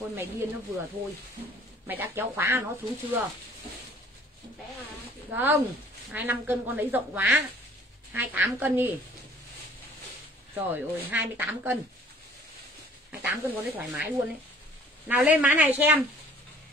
Thôi mày điên nó vừa thôi. Mày đã kéo khóa nó xuống chưa? Không 25 cân con đấy rộng quá. 28 cân đi. Trời ơi 28 cân. 28 cân con đấy thoải mái luôn đấy Nào lên mã này xem.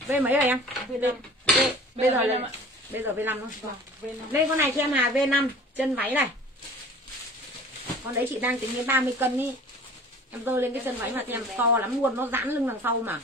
V mấy rồi em? V5 v, Bây giờ là Bây giờ V5 thôi. Lên con này cho em Hà V5 Chân váy này. Con đấy chị đang tính đến 30 cân đi em rơi lên cái chân váy mà em to lắm luôn, nó giãn lưng đằng sau mà.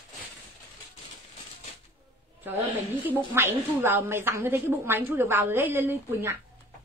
Trời ơi, mày nghĩ cái bụng mày nó chui vào, mày rằng như thế cái bụng mày nó chui được vào rồi đấy, lên ly quỳnh ạ. À.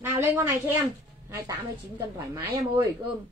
nào lên con này cho em. Hai tám mươi chín cân thoải mái em ơi, cơm.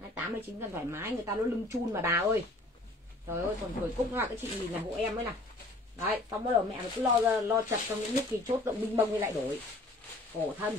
Hai tám mươi chín cân thoải mái, người ta nó lưng chun mà bà ơi. Trời ơi, còn cười cúc là cái chị nhìn là hộ em ấy nè. Đấy, xong bắt đầu mẹ nó cứ lo lo chặt trong những lúc kỳ chốt rộng binh bông lại đổi. Khổ thân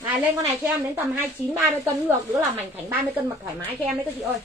này lên con này cho em đến tầm 29 30 cân cũng được, đứa là mảnh khảnh 30 cân mặc thoải mái cho em đấy các chị ơi.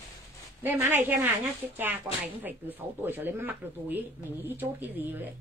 Lên má này cho em hàng nhá, chết cha con này cũng phải từ 6 tuổi trở lên mới mặc được túi ấy. Mình nghĩ chốt cái gì rồi đấy.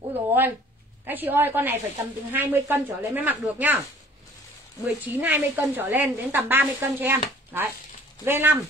Ôi rồi. Các chị ơi, con này phải tầm từ 20 cân trở lên mới mặc được nhá. 19 20 cân trở lên đến tầm 30 cân cho em. Đấy. V5.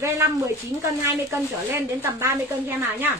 V5 19 cân 20 cân trở lên đến tầm 30 cân cho em nào nhá.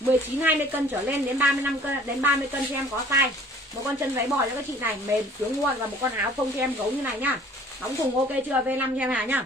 19 20 cân trở lên đến 35 cân đến 30 cân cho em có size một con chân váy bò cho các chị này, mềm sướng luôn và một con áo không cho em gấu như này nhá. Đóng thùng ok chưa? V5 cho em Hà nhá.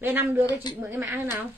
V5 đưa cái chị mượn cái mã thế nào.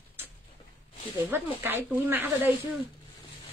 Chị phải vứt một cái túi mã ra đây chứ.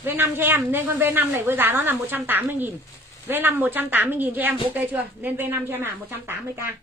V5 cho em, nên con V5 này với giá nó là 180 nghìn. V5 180 nghìn cho em, ok chưa? Nên V5 cho em Hà 180k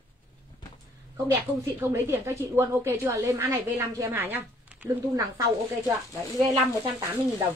không đẹp, không xịn, không lấy tiền các chị luôn, ok chưa? Lên mã này V5 cho em Hà nhá. Lưng thun đằng sau, ok chưa? Đấy V5 180 nghìn đồng.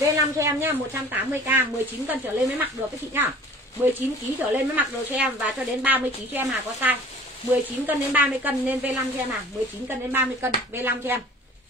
V5 cho em nhá 180k 19 cân trở lên mới mặc được các chị nhá. 19 kg trở lên mới mặc được cho em và cho đến 30 kg cho em hàng có size 19 cân đến 30 cân nên V5 cho em à 19 cân đến 30 cân V5 cho em.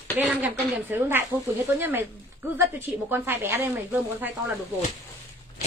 À, V5 kèm cân kèm số điện thoại thôi, Quỳnh ấy tốt nhất, mày cứ dắt cho chị một con size bé đây, mày vơ một con size to là được rồi.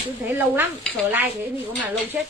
Cứ thế lâu lắm sở like thế thì có mà lâu chết.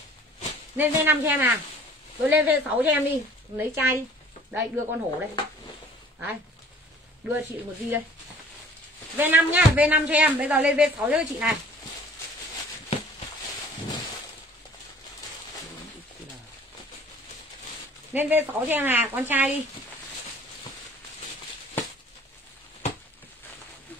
Nên V5 cho em à rồi lên V6 cho em đi, lấy chai đi. Đây, đưa con hổ đây. Đấy, đưa chị một gì đây. V5 nhá V5 cho em. Bây giờ lên V6 cho chị này. Lên V6 cho em à con trai đi.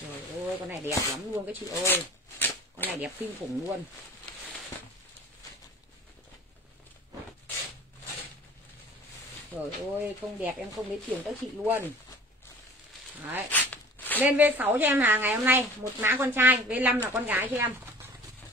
Trời ơi, con này đẹp lắm luôn các chị ơi. Con này đẹp kinh khủng luôn. Trời ơi, không đẹp em không lấy tiền các chị luôn. Đấy. Lên V6 cho em hàng ngày hôm nay, Một mã con trai V5 là con gái cho em.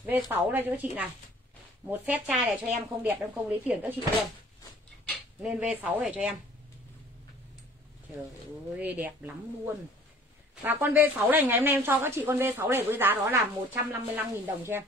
V6 là cho các chị này. Một set chai này cho em, không đẹp em không lấy tiền các chị luôn. Lên V6 này cho em. Trời ơi, đẹp lắm luôn. Và con V6 này, ngày hôm nay em cho các chị con V6 này với giá đó là 155.000 đồng cho em.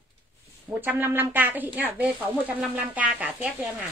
155k các chị nhá. V6 155k cả set cho em à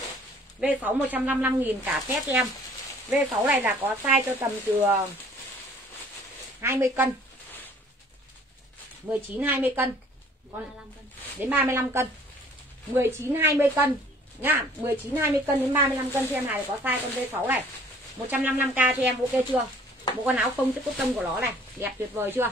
V6 155.000 cả set cho em. V6 này là có size cho tầm từ 20 cân. 19 20 cân. Con 35 cân. đến 35 cân. 19 20 cân. Nhá 19 20 cân đến 35 cân cho em này có size con V6 này. 155k cho em ok chưa? Một con áo phông chất cốt tông của nó này đẹp tuyệt vời chưa?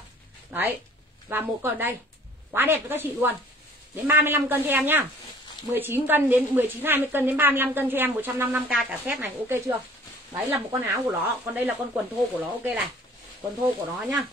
Đấy và một con đây quá đẹp với các chị luôn. Đến 35 cân cho em nhá. 19 cân đến 19 20 cân đến 35 cân cho em 155k cả set này ok chưa? Đấy là một con áo của nó còn đây là con quần thô của nó ok này quần thô của nó nhá.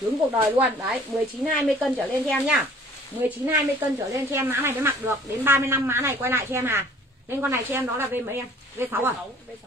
Hướng cuộc đời luôn. Đấy 19 20 cân trở lên cho em nhá 19 20 cân trở lên cho em mã này mới mặc được. Đến 35 mã này quay lại cho em à. Lên con này cho em đó là V mấy em? V6 à?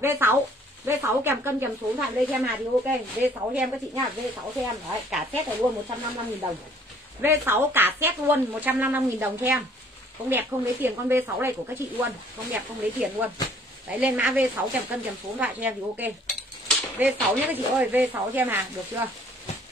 V6 V6 kèm cân kèm số điện thoại đây cho em Hà thì ok. V6 cho em các chị nhá V6 cho em đấy cả set này luôn 155.000 đồng. V6 cả set luôn 155.000 đồng cho em không đẹp không lấy tiền con V6 này của các chị luôn. Không đẹp không lấy tiền luôn. Đấy lên mã V6 kèm cân kèm số điện thoại cho em thì ok V6 nhé các chị ơi V6 cho em hàng, được chưa?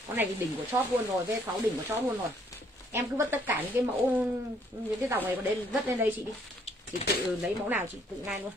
Con này thì đỉnh của chóp luôn rồi V6 đỉnh của chóp luôn rồi. Em cứ vứt tất cả những cái mẫu, những cái dòng này vào đây, vứt lên đây chị đi. Chị tự lấy mẫu nào chị tự ngay luôn.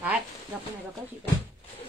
Đấy đọc cái này vào các chị đây.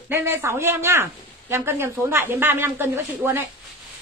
lên V6 cho em nhá. Em cân kèm số điện thoại đến 35 cân cho các chị luôn đấy.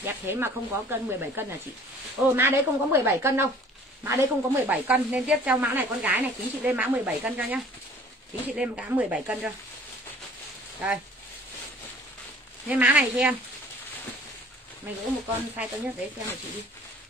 Đẹp thế mà không có cân 17 cân là chị. Ờ mã đấy không có 17 cân đâu. Mã đấy không có 17 cân. Nên tiếp theo mã này, con gái này chính chị lên mã 17 cân cho nhá. Chính chị lên mã 17 cân cho. Đây lên mã này cho em mày gỡ một con size to nhất đấy xem cho chị đi.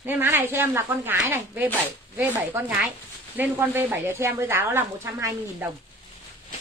Lên mã này cho em là con gái này V7 V7 con gái. Lên con V7 để cho em với giá đó là 120.000 đồng.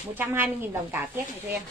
120.000 đồng cả set này cho em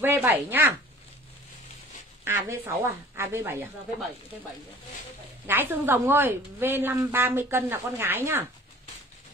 V7 nhá. À V6 à? À V7 à? Giờ V7, V7. Gái xương rồng ơi V5 30 cân là con gái nhá.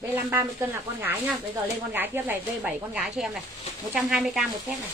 V5 30 cân là con gái nhá. Bây giờ lên con gái tiếp này V7 con gái cho em này. 120k một set này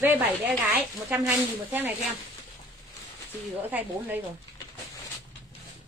V7 bé gái 120 một set này cho em. Chị gỡ size 4 đây rồi.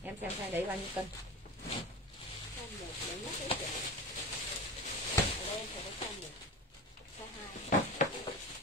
Em xem size đấy bao nhiêu cân.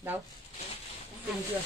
Đâu? Xinh chưa?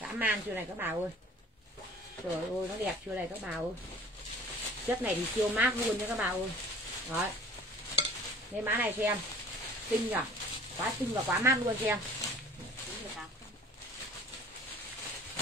Dã man chưa này các bà ơi. Trời ơi, nó đẹp chưa này các bà ơi. Chất này thì siêu mát luôn nha các bà ơi. Đấy. Nên mã này cho em. Xinh nhỉ? Quá xinh và quá mát luôn cho em.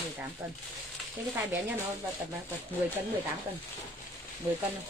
18 cân. Thế cái size bé nhất nó tầm tầm 10 cân 18 cân. 10 cân thôi.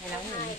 Hay nóng này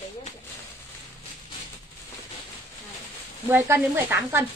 10 cân đến 18 cân.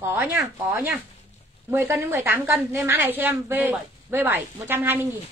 Có nhá, có nhá 10 cân đến 18 cân. Nên mã này cho em V, V7. V7 120 nghìn.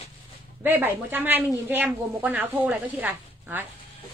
V7 120 nghìn cho em Gồm một con áo thô này các chị này. Đấy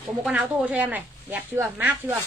có một con áo thô cho em này. Đẹp chưa, mát chưa?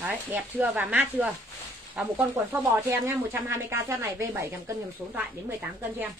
Đấy, đẹp chưa và mát chưa? Và một con quần kho bò cho em nhé 120k set này. V7 kèm cân kèm số điện thoại đến 18 cân cho em.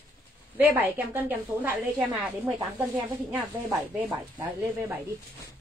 V7 kèm cân kèm số điện thoại lên cho em à đến 18 cân cho em các chị nhá. V7 V7 đấy lên V7 đi.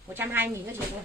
120 nghìn các chị luôn.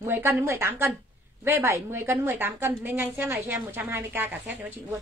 10 cân đến 18 cân. V7 10 cân 18 cân. Nên nhanh set này cho em 120k cả set cho các chị luôn.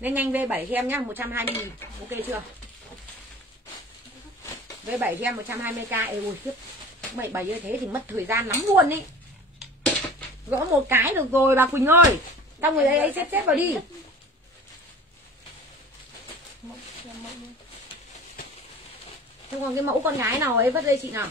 Nên nhanh V7 cho em nhá 120 000 ok chưa? V7 cho em 120k Ê ui, tiếp Mày bày như thế thì mất thời gian lắm luôn ý. Gõ một cái được rồi bà Quỳnh ơi. Tao người ấy, ấy xếp xếp vào đi. Thế còn cái mẫu con gái nào ấy vất đây chị nào?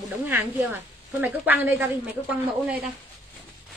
Một đống hàng kia mà. Thôi mày cứ quăng lên đây ra đi mày cứ quăng mẫu lên đây ra,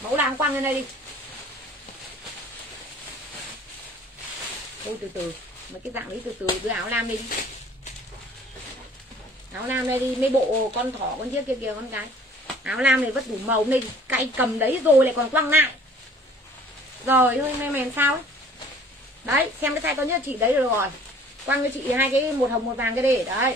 mẫu đang quăng lên đây đi. Thôi từ từ. Mấy cái dạng đấy từ từ đưa áo lam đi đi áo lam đây đi mấy bộ con thỏ, con chiếc kia kìa, con cái áo lam này vất đủ màu này cay cầm đấy rồi lại còn quăng lại. Rồi, thôi mềm mềm sao ấy? Đấy, xem cái tay con nhất chị đấy được rồi. Quăng cho chị hai cái một hồng một vàng cái đi đấy.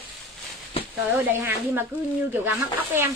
Trời ơi, đầy hàng đi mà cứ như kiểu gà mắc tóc em.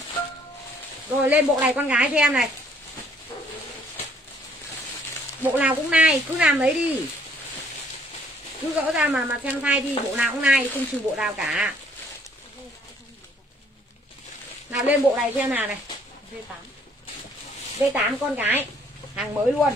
Rồi, lên bộ này con gái cho em này. Bộ nào cũng nai, cứ làm đấy đi. Cứ gỡ ra mà mà xem thay đi, bộ nào cũng nai, không trừ bộ nào cả nào, lên bộ này xem nào này. V8 V8 con gái. Hàng mới luôn.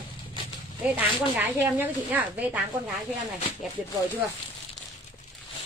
V8 con gái cho em nhé các chị nhá. V8 con gái cho em này. Đẹp tuyệt vời chưa?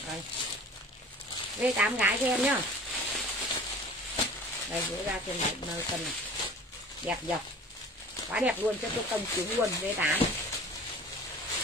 Đây. V8 gái cho em nhá. Đây gỡ ra trên này, nơi cân này. Đẹp dọc quá đẹp luôn, cho tôi công chứng luôn V8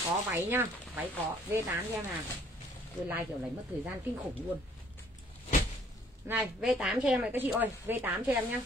có váy nhá, váy có. V8 cho em hàng tôi like kiểu này mất thời gian kinh khủng luôn này V8 cho em này các chị ơi V8 cho em nhá.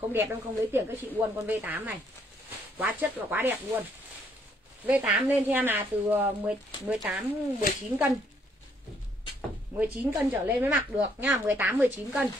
Không đẹp đâu không lấy tiền các chị luôn con V8 này. Quá chất và quá đẹp luôn. V8 lên cho em là từ 10, 18 19 cân. 19 cân trở lên mới mặc được nhá 18 19 cân.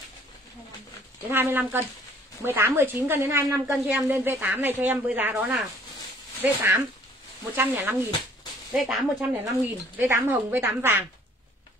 Đến 25 cân. 18 19 cân đến 25 cân cho em lên V8 này cho em với giá đó là V8 105 000 V8 105 000 V8 hồng V8 vàng.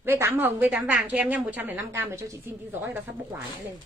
V8 hồng V8 vàng cho em nhé 105k để cho chị xin tí gió người ta sắp bốc hỏa nhé lên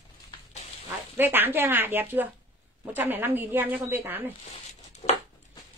Đấy, V8 cho em Hà đẹp chưa 105 nghìn cho em nhé con V8 này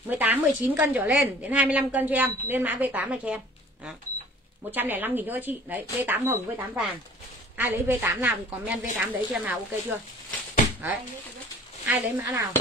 18 19 cân trở lên đến 25 cân cho em lên mã V8 này cho em Đó. 105 nghìn cho các chị đấy V8 hồng V8 vàng ai lấy V8 nào thì comment V8 đấy cho em nào ok chưa đấy. ai lấy mã nào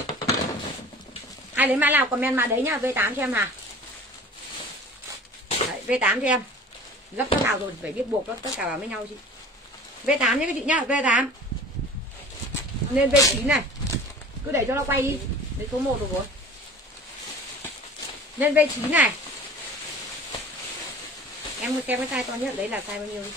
ai lấy mã nào comment mã đấy nhá V8 cho em nào đấy, V8 cho em gấp nó vào rồi phải biết buộc nó tất cả vào với nhau chị. V8 nhé các chị nhá V8 lên V9 này. Cứ để cho nó quay đi. Lấy số 1 rồi. Lên V9 này. Em muốn xem cái size to nhất đấy là size bao nhiêu đi.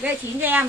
V9 cho em.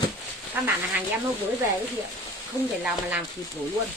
Căn bản là hàng em nó gửi về cái chị ạ. Không thể nào mà làm kịp nổi luôn.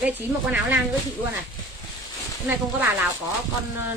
V9 một con áo lang cho các chị luôn này. Hôm nay không có bà nào có con ờ,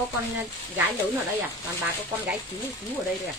có con gái lớn ở đây à? Toàn bà có con gái xíu xíu ở đây thôi à?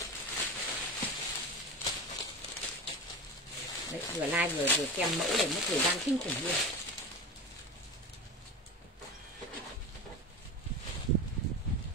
Đấy vừa like vừa vừa xem mẫu để mất thời gian kinh khủng luôn.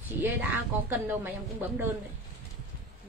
Chị ấy đã có cân đâu mà em cũng bấm đơn đấy.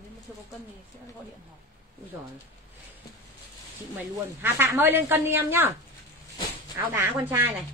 Nếu mà chưa có cân thì sẽ gọi điện hỏi. Úi giời. Chị mày luôn. Hà Phạm ơi lên cân đi em nhá. Áo đá con trai này.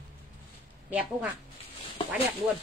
Đẹp không ạ? Quá đẹp luôn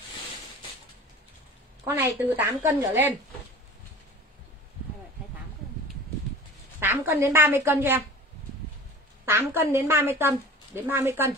con này từ 8 cân trở lên. 8 cân đến 30 cân cho em. 8 cân đến 30 cân, Đến 30 cân.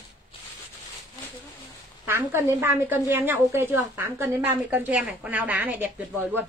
8 cân đến 30 cân cho em nhá, Ok chưa? 8 cân đến 30 cân cho em này, Con áo đá này đẹp tuyệt vời luôn.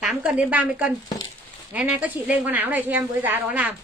8 cân đến 30 cân. Ngày nay các chị lên con áo này cho em với giá đó là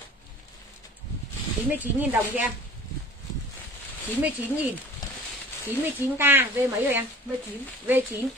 99.000 đồng cho em. 99.000 99k V mấy rồi em? V9 V9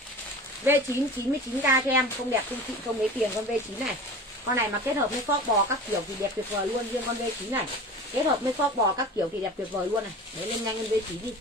V9 99k cho em. Không đẹp không chị không lấy tiền con V9 này. Con này mà kết hợp với phóc bò các kiểu thì đẹp tuyệt vời luôn riêng con V9 này. Kết hợp với phóc bò các kiểu thì đẹp tuyệt vời luôn này. Đấy lên nhanh hơn V9 đi.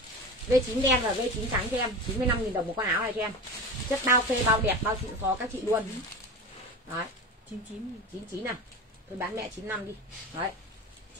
V9 đen và V9 trắng cho em. 95.000 đồng một con áo này cho em. Chất bao phê bao đẹp bao xịn phó các chị luôn. Đấy. 99 99 này Tôi bán mẹ 95 đi. Đấy.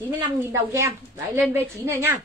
95.000 đồng cho em. Đấy lên V9 này nhá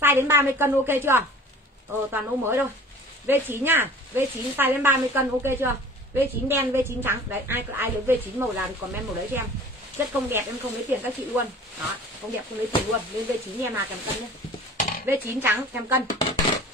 Size đến 30 cân ok chưa? Ờ toàn mẫu mới thôi V9 nha. V9 size đến 30 cân, ok chưa? V9 đen V9 trắng. Đấy, ai ai lấy V9 màu làm comment màu đấy cho em Chất không đẹp, em không lấy tiền các chị luôn. Đó, không đẹp không lấy tiền luôn. Lên V9 em là kèm cân nhé. V9 trắng kèm cân.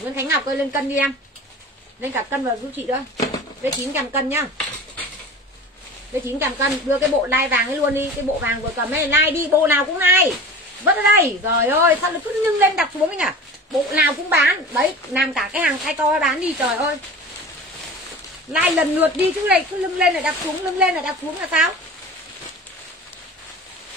Nguyễn Khánh Ngọc ơi, lên cân đi em. Lên cả cân vào giúp chị nữa V9 kèm cân nhá. V9 kèm cân. Đưa cái bộ lai vàng ấy luôn đi. Cái bộ vàng vừa cầm ấy lai đi, bộ nào cũng lai Vâng, vứt ở đây. Rồi ơi, sao nó cứ nâng lên đặt xuống anh nhỉ? Bộ nào cũng bán. Đấy, làm cả cái hàng tay to bán đi, trời ơi. Lai lần lượt đi chứ này cứ lưng lên là đặt xuống lưng lên là đặt xuống là sao?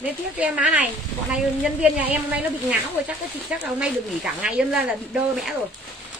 Nên tiếp cho em má này, bọn này nhân viên nhà em hôm nay nó bị ngáo rồi, chắc cái chị chắc là hôm nay được nghỉ cả ngày em ra là bị đơ mẽ rồi.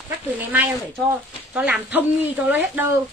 Chắc từ ngày mai em phải cho cho làm thông nghi cho nó hết đơ.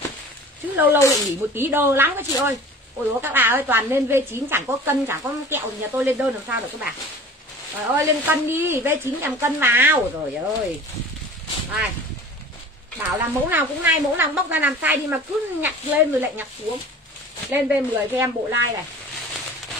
Chứ lâu lâu lại nghỉ một tí đơ lắm các chị ơi ôi dồi các bà ơi, toàn lên V9 chẳng có cân, chẳng có kẹo, nhà tôi lên đơn làm sao được các bà. Trời ơi, lên cân đi V9 làm cân vào. Rồi ơi. Này, bảo là mẫu nào cũng nay mẫu nào bóc ra làm sai đi mà cứ nhặt lên rồi lại nhặt xuống. Lên V10 cho em bộ like này.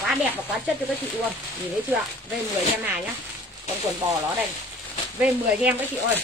Quá đẹp và quá chất cho các chị luôn. Nhìn thấy chưa? V10 cho em này nhá. Con quần bò nó đây. V10 cho em các chị ơi.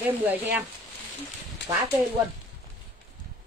V10 cho em quá phê luôn.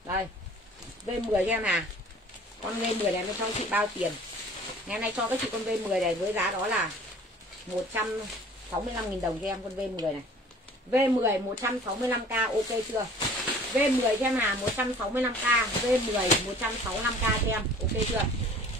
Đây. V10 cho em à? Con V10 này nó cho chị bao tiền? Ngày nay cho các chị con V10 này với giá đó là 165.000 đồng cho em con V10 này. V10 165k ok chưa? V10 cho em à 165k V10 165k cho em, ok chưa?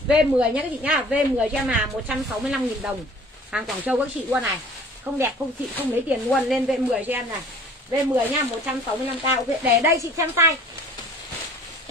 V10 nhá các chị nhá V10 cho em là 165.000 đồng. Hàng Quảng Châu các chị luôn này. Không đẹp, không chị không lấy tiền luôn, lên V10 cho em này. V10 nha 165k ok. Để đây chị xem tay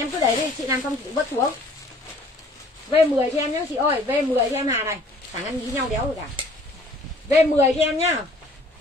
em cứ để đi, chị làm xong chị vứt xuống. V10 cho em nhá chị ơi V10 cho em Hà này. Chẳng ăn nghĩ nhau đéo rồi cả. V10 cho em nhá.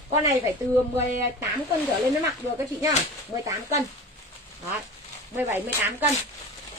Con này phải từ 18 cân trở lên mới mặc được các chị nhá. 18 cân. Đó 17 18 cân.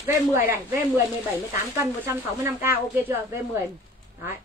V10 này V10 17 18 cân 165k ok chưa? V10 Đấy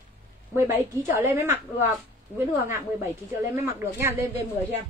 17 kg trở lên mới mặc được. Nguyễn Hường ạ à, 17 kg trở lên mới mặc được nha lên V10 cho em.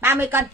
30 cân.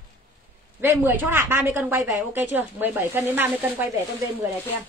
V10 chốt lại 30 cân quay về ok chưa? 17 cân đến 30 cân quay về con V10 này cho em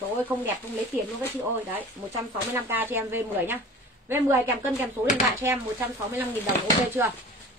Trời ơi không đẹp không lấy tiền luôn các chị ơi. Đấy 165k cho em V10 nhá. V10 kèm cân kèm số điện thoại cho em 165.000 đồng ok chưa?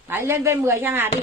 Đấy lên V10 cho Hà đi.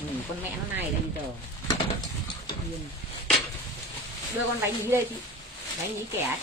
Ừ, Con mẹ nó này đây giờ Đưa con váy nhí đây chị. Váy nhí kẻ ấy.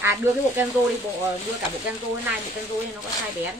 À đưa cái bộ Kenzo đi bộ Đưa cả bộ Kenzo này Bộ Kenzo này nó có size bé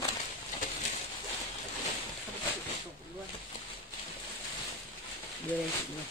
đưa đây chị luôn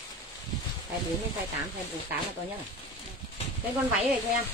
size 4 đến size 8 size 8 là to nhất này cái con váy này cho em.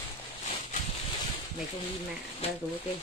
Này không nhìn mà đây rồi ok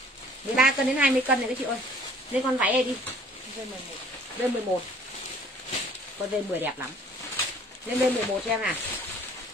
13 cân đến 20 cân này các chị ơi. Lên con váy này đi. Lên 11 con V10 đẹp lắm. Lên V11 cho em à.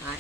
Đấy.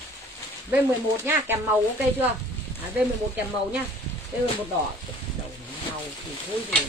V11 nhá kèm màu ok chưa? À, V11 kèm màu nhá. V11 đỏ. Đầu màu thì thôi rồi.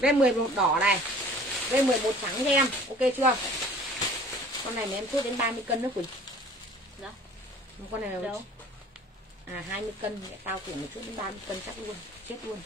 V11 đỏ này. V11 trắng cho em ok chưa con này mà em chốt đến 30 cân nữa Quỳnh. Dạ. Con này là Đâu? À 20 cân mẹ tao tưởng một chút đến 30 cân chắc luôn chết luôn.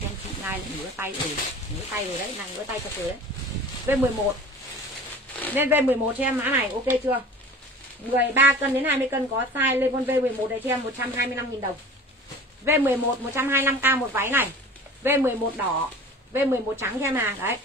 Em chị nay lại ngửa tay rồi ngửa tay rồi đấy nàng ngửa tay cho rồi đấy. V11 lên V11 cho em mã này ok chưa? 13 cân đến 20 cân có size lên con V11 này cho em 125.000 đồng. V11 125k một váy này. V11 đỏ V11 trắng cho em à đấy.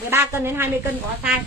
13 cân đến 20 cân có size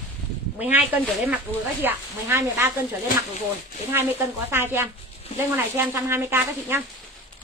12 cân trở lên mặc rồi các chị ạ. 12 13 cân trở lên mặc được rồi đến 20 cân có size cho em. Lên con này cho em 120k các chị nhá.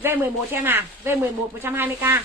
V11 cho em à V11 120k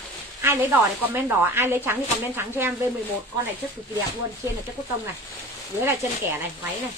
ai lấy đỏ thì comment đỏ, ai lấy trắng thì comment trắng cho em. V11 con này chất cực kỳ đẹp luôn, trên là chất cốt tông này. Dưới là chân kẻ này, váy này.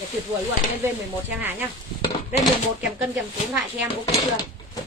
Để tuyệt vời luôn, lên V11 cho em hả nhá. V11 kèm cân kèm số điện thoại cho em, ok chưa?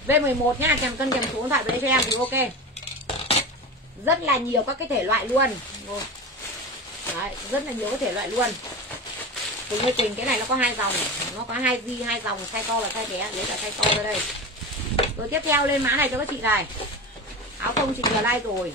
V11 nhá, kèm cân kèm số điện thoại với cho em thì ok. Rất là nhiều các cái thể loại luôn. Rồi. Đấy, rất là nhiều cái thể loại luôn. Cùng ơi Quỳnh cái này nó có hai dòng. Nó có hai di hai dòng size to và size bé. Lấy cả size to ra đây. Rồi tiếp theo lên mã này cho các chị này. Áo không chị vừa like rồi.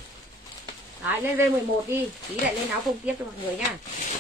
Đấy, lên V11 đi. Tí lại lên áo không tiếp cho mọi người nhá.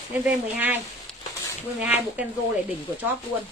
Lên V12 V12 bộ Kenzo này đỉnh của chóp luôn.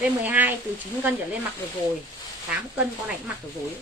V12 từ 9 cân trở lên mặc được rồi. 8 cân con này cũng mặc được rồi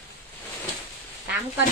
8 cân.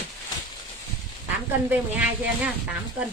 8 cân V12 cho em nhá. 8 cân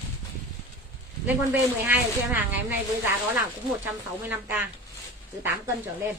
lên con V12 này cho em hàng ngày hôm nay với giá đó là cũng 165k từ 8 cân trở lên.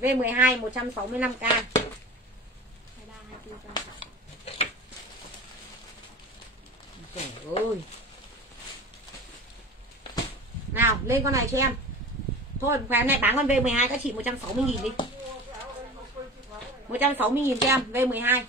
V12 165k Trời ơi. Nào, lên con này cho em. Thôi khóe này bán con V12 các chị 160 nghìn đi. 160 nghìn cho em V12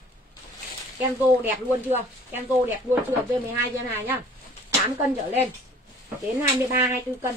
Kenzo đẹp luôn chưa? Kenzo đẹp luôn chưa? V12 cho em hàng nhá. 8 cân trở lên. Đến 23 24 cân.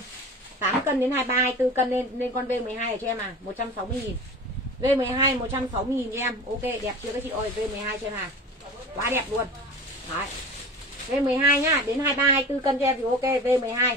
8 cân đến 23 24 cân lên lên con V12 này cho em à 160 000 V12 160 000 cho em. Ok, đẹp chưa các chị? Ơi V12 cho em à. Quá đẹp luôn. Đấy. V12 nhá, Đến 23 24 cân cho em thì ok V12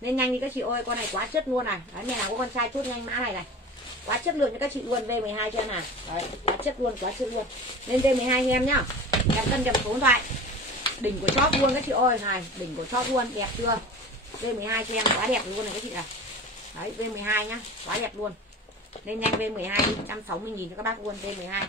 Nên nhanh đi các chị ơi, Con này quá chất luôn này. Đấy, mẹ nào có con trai chốt nhanh mã này này. Quá chất lượng cho các chị luôn V12 cho em à. Đấy, quá chất luôn, quá chất luôn. Lên V12 cho em nhá. Em cân kèm số điện thoại đỉnh của chóp luôn các chị ơi. Này, đỉnh của chóp luôn, đẹp chưa? V12 cho em, quá đẹp luôn này các chị này đấy V12 nhá, quá đẹp luôn. Lên nhanh V12 đi 160 nghìn cho các bác luôn V12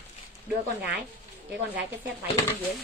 đưa con gái, cái con gái cái xét váy bên dưới.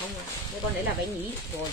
Không à cái con đấy là váy nhí rồi.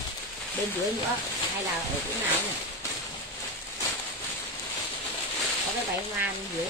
Bên dưới nữa, hay là ở chỗ nào nhỉ? Có cái váy hoa bên dưới.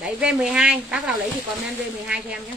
Đấy V12 bác nào lấy thì comment V12 cho em nhé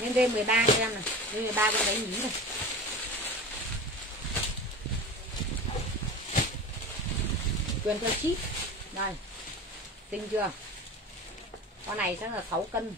lên đây 13 cho em này. Đây 13 con váy nhí này. Quyền theo chip đây. Tinh chưa? Con này chắc là 6 cân.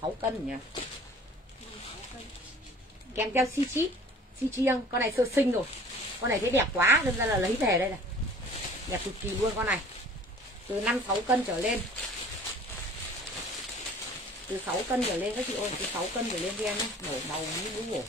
6 cân nhỉ? Kèm theo si chip si chiêng con này sơ sinh rồi. Con này thấy đẹp quá nên ra là lấy về đây này. Đẹp cực kỳ luôn con này. Từ 5 6 cân trở lên từ 6 cân trở lên các chị ơi từ 6 cân trở lên em nhé nổ màu như bún bổ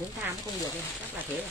muốn tham không được đâu chắc là thế rồi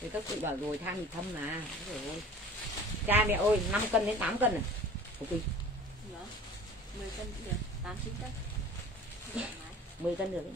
thì các cụ bảo rồi tham thì thâm mà rồi cha mẹ ơi 5 cân đến 8 cân này ok Dạ. 10 cân cũng được, 8 9 cân. Thoải mái. 10 cân được đấy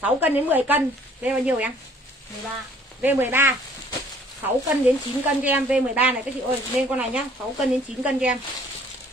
6 cân đến 10 cân V bao nhiêu em 13. V13 6 cân đến 9 cân cho em V13 này các chị ơi lên con này nhá 6 cân đến 9 cân cho em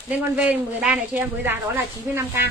lên con V13 này cho em với giá đó là 95k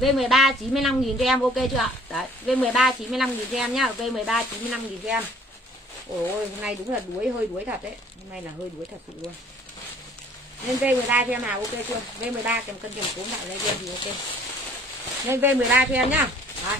V13 95 nghìn cho em ok chưa? Ạ Đấy V13 95 nghìn cho em nhá. V13 95 nghìn cho em. Ôi ôi, hôm nay đúng là đuối hơi đuối thật đấy. Hôm nay là hơi đuối thật sự luôn. Lên V13 cho em nào ok chưa? V13 kèm cân kèm cốm lại lên em thì ok. Lên V13 cho em nhá. Đấy.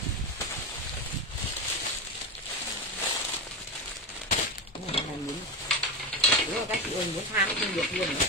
Đúng là các chị ơi muốn tham không được luôn Đấy.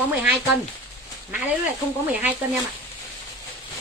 Có 12 cân. Mã đấy này không có 12 cân em ạ.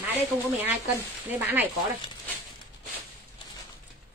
Mã đây không có 12 cân, nên mã này có đây.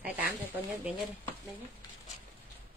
28 cho con nhất bé nhất đây Đây nhé.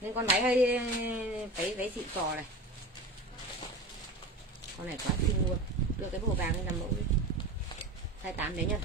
nên con máy hơi váy váy xịn sò này. Con này quá xinh luôn. Đưa cái màu vàng lên làm mẫu đi. 28 đấy nhá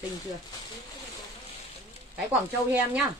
tình chưa? Cái Quảng Châu cho em nhá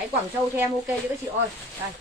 cái Quảng Châu cho em ok chứ các chị? Ơi đây.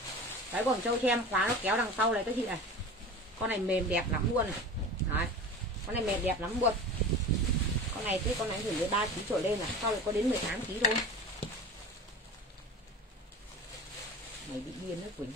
Cái Quảng Châu cho em khóa nó kéo đằng sau này các chị này. Con này mềm đẹp lắm luôn này. Đấy. con này mềm đẹp lắm luôn. Con này thế con này thử 13 kg trở lên là sau này có đến 18 kg thôi. Mày bị điên đó Quỳnh.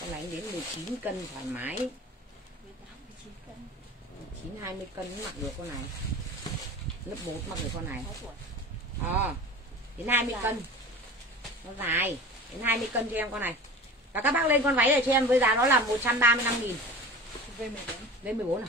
Con này đến 19 cân thoải mái. 18 19 cân. 9 20 cân mặc được con này. Lớp 4 mặc được con này. 6 tuổi. Ờ, đến 20 Dài. cân nó dài đến 20 cân cho em con này. Và các bác lên con váy này cho em với giá nó là 135 nghìn. V14. lên 14 à?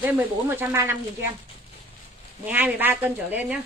Lên 14 135 nghìn cho em. 12 13 cân trở lên nhá.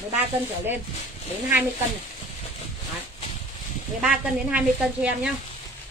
13 cân trở lên đến 20 cân này. Đấy. 13 cân đến 20 cân cho em nhá.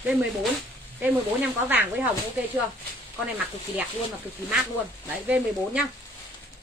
Lên 14 lên 14 em có vàng với hồng ok chưa? Con này mặc cực kỳ đẹp luôn mà cực kỳ mát luôn. Đấy V14 nhá.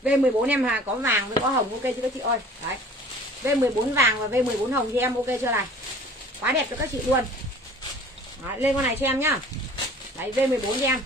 V14 em có vàng với có hồng ok chưa các chị ơi? Đấy V14 vàng và V14 hồng cho em ok chưa này? Quá đẹp cho các chị luôn. Đấy, lên con này cho em nhá. Đấy V14 cho em.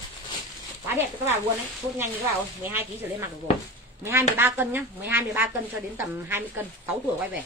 Quá đẹp cho các bạn luôn đấy. Phút nhanh các bạn ơi 12 kg trở lên mặc được rồi. 12 13 cân nhá. 12 13 cân cho đến tầm 20 cân. 6 tuổi quay về.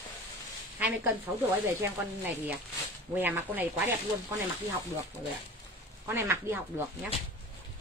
20 cân 6 tuổi quay về cho em con này thì à, mùa hè mặc con này quá đẹp luôn. Con này mặc đi học được mọi người ạ. Con này mặc đi học được nhá.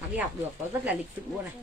Mặc đi học được có rất là lịch sự luôn này.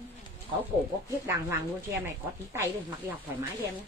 Có cổ có kiếp đàng hoàng luôn cho em này. Có tí tay đây mặc đi học thoải mái cho em nhé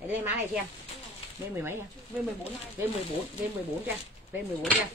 để đây má này cho em lên mười mấy em V14. lên 14 lên 14 cho em lên 14 cho em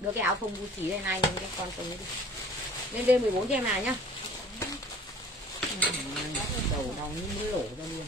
đưa cái áo phông Gucci đây này lên cái con phông đi. Lên lên 14 cho em nào nhá. Đầu đau như muốn lổ ra luôn.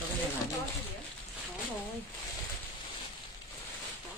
Cho cái này vào đi. Rồi.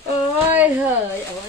ôi hời ôi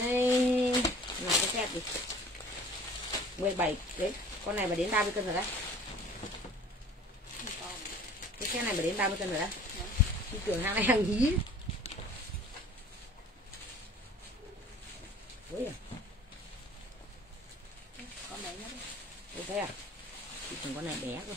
làm cái xe đi. 17 đấy. Con này mà đến 30 cân rồi đấy cái này mà đến 30 cân rồi đấy dạ. đi cửa hàng này hàng hí Ui à. Con bé lắm. Ok à? Chỉ còn con này bé rồi.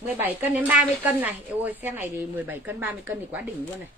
17 cân đến 30 cân này. Eo ơi, xem này thì 17 cân 30 cân thì quá đỉnh luôn này.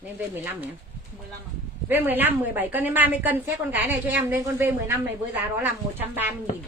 Nên V15 này em. 15 à? V15 17 cân đến 30 cân xét con gái này cho em lên con V15 này với giá đó là 130 000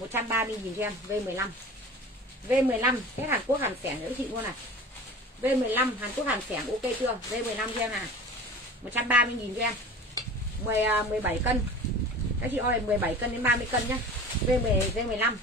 130.000 cho em V15 V15 cái Hàn Quốc hàng sẻng nữa chị mua này. V15 Hàn Quốc hàng sẻng ok chưa? V15 cho em này. 130.000 cho em 10, 17 cân. Các chị ơi 17 cân đến 30 cân nhá. V10 V15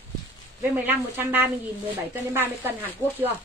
V15 130.000 17 cân đến 30 cân Hàn Quốc chưa?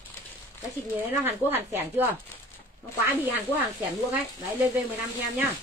Các chị nhìn thấy nó Hàn Quốc hàng sẻng chưa? Nó quá bị Hàn Quốc hàng sẻng luôn ấy. Đấy lên V15 cho em nhá.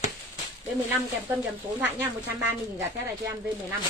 V15 kèm cân kèm số lại nhá. 130.000 cả set này cho em V15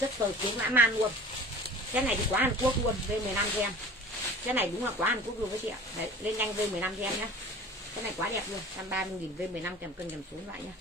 rất sờ xuống dã man luôn. Cái này thì quá Hàn Quốc luôn V15 cho em. Cái này đúng là quá Hàn Quốc luôn các chị ạ. Đấy lên nhanh V15 cho em nhá. Cái này quá đẹp luôn 130 nghìn V15 kèm cân kèm số lại nhá.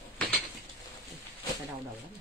Phải đầu đầu lắm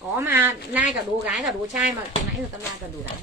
có mà nai cả đồ gái cả đồ trai mà từ nãy giờ tâm la cần đồ gái.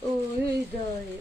Ôi trời ơi.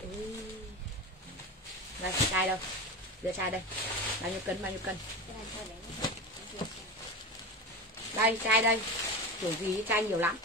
Đây trai đâu đưa chai đây. Bao nhiêu cân, bao nhiêu cân? Đây, chai đây. Kiểu gì chai nhiều lắm.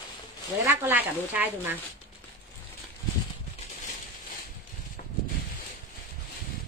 Với các bác có like cả đồ chai rồi mà.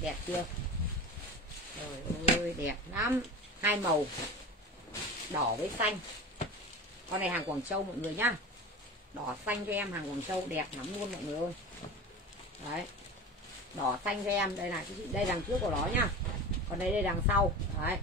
Đẹp chưa? Trời ơi, đẹp lắm. Hai màu. Đỏ với xanh. Con này hàng Quảng Châu mọi người nhá. Đỏ xanh cho em, hàng Quảng Châu đẹp lắm luôn mọi người ơi. Đấy đỏ xanh cho em. Đây là đây đằng trước của nó nhá. Còn đây đây đằng sau. Đấy.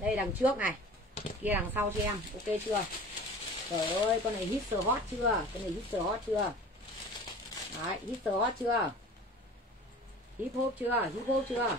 Đây đằng trước này. Kia đằng sau cho em. Ok chưa? Trời ơi con này hit hot chưa? Con này hit hot chưa? Đấy hit hot chưa? Hip hop chưa? Hip hop chưa?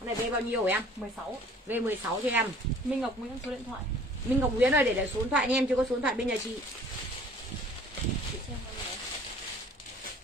Con này V bao nhiêu hả em? 16. V16 cho em. Minh Ngọc Nguyễn số điện thoại. Minh Ngọc Nguyễn ơi để để số điện thoại anh em. Chưa có số điện thoại bên nhà chị.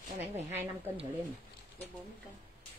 Con này. phải 25 cân trở lên Đến 40 cân.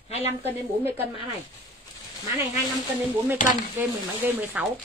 25 cân đến 40 cân mã này. Mã này 25 cân đến 40 cân, V 10 máy V16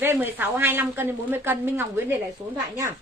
V16 25 cân đến 40 cân, Minh Ngọc Nguyễn để lại số điện thoại nhá.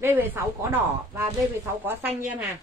V16 có đỏ và V16 có xanh nha em à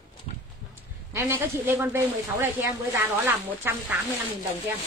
Ngày hôm nay các chị lên con V16 này cho em với giá đó là 185.000 đồng cho em.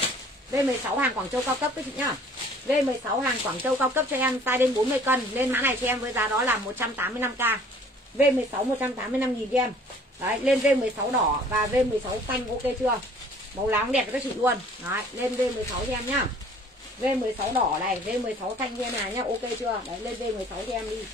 V16 hàng Quảng Châu cao cấp các chị nhá. V16 hàng Quảng Châu cao cấp cho em, size đến 40 cân. Lên mã này cho em với giá đó là 185k V16 185.000 cho em. Đấy lên V16 đỏ và V16 xanh ok chưa? Màu láng đẹp các chị luôn. Đấy lên V16 cho em nhá. V16 đỏ này V16 xanh như này nhá ok chưa? Đấy lên V16 cho em đi.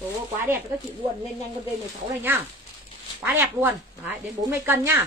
Trời ơi, quá đẹp các chị luôn lên nhanh con V16 này nhá. Quá đẹp luôn. Đấy đến 40 cân nhá.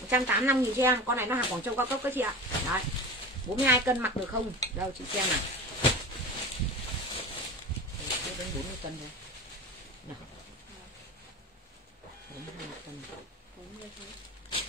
185 nghìn cho em con này nó hàng Quảng Châu cao cấp các chị ạ. Đấy 42 cân mặc được không? Đâu chị xem này 40 cân thôi nào 42 cân 40 thôi.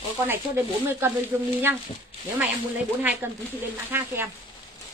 Ôi con này cho đến 40 cân với Dương Ly nhá. Nếu mà em muốn lấy 42 cân thì chị lên mã khác cho em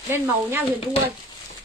Lên màu nhá Huyền Thu ơi.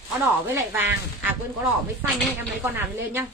Có đỏ với lại vàng. À quên có đỏ với xanh ấy. Em lấy con nào lên nhá.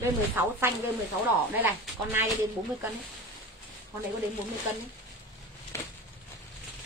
Lên 16 xanh, lên 16 đỏ. Đây này, con này đến 40 cân ấy. Con đấy có đến 40 cân ấy.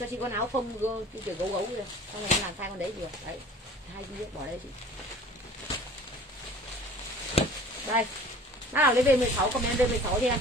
Cho chị con áo phông chị kiểu gấu gấu rồi Con này em làm sai con đấy rồi Đấy, hai chị bỏ đây chị. Đây. Nó là lấy V16, comment V16 đi em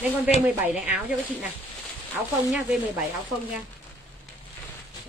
lên con V17 này, áo cho các chị này áo phông nhá V17 áo phông nha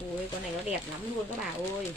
ui con này nó đẹp lắm luôn các bà ơi.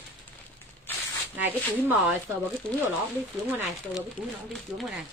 Này, cái túi mờ, sờ vào cái túi của nó cũng đi xuống rồi này, sờ vào cái túi nó cũng đi xuống rồi này.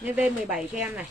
Lên V17 cho em này.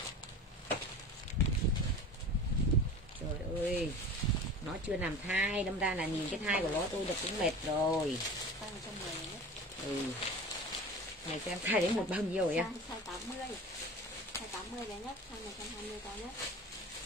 Trời ơi, nó chưa làm thai, đâm ra là nhìn cái thai của nó tôi được cũng mệt rồi. Ừ. Này xem thai đến một bao nhiêu rồi em? Size, size 80. Size 80 bé nhất, size 120 to nhất.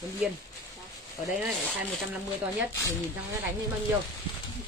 con điên Dạ. ở đây nó lại size 150 to nhất mình nhìn xong nó đánh lên bao nhiêu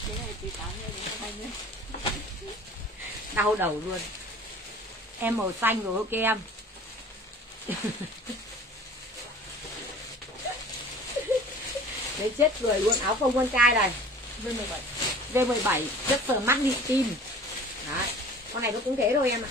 Cái này từ 80 đến 120. đau đầu luôn em màu xanh rồi ok em đấy chết người luôn áo phông con trai này V17. V17 rất sờ mắt nhịn tim đấy con này nó cũng thế thôi em ạ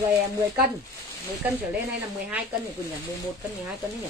10 10 cân 10 cân trở lên hay là 12 cân thì quỳnh nhỉ? 11 cân 12 cân đấy nhỉ?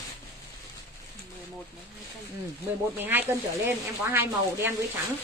11 12 cân. ừ, 11 12 cân trở lên. Em có hai màu đen với trắng.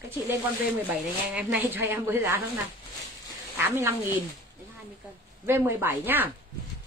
Các chị lên con V17 này nha em nay cho em với giá đó là 85 nghìn. Đến 20 cân. V17 nhá.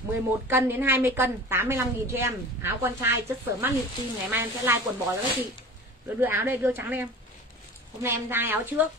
11 cân đến 20 cân 85 nghìn cho em. Áo con trai chất sờ mắt nhịn tim. Ngày mai em sẽ like quần bò cho các chị. Đưa, đưa áo đây đưa trắng đây em. Hôm nay em ra áo trước.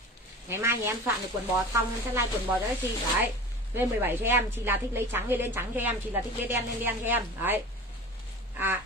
Ngày mai nhà em soạn được quần bò xong em sẽ like quần bò cho các chị. Đấy lên 17 cho em, chị là thích lấy trắng thì lên trắng cho em, chị là thích lấy đen lên đen cho em. Đấy. À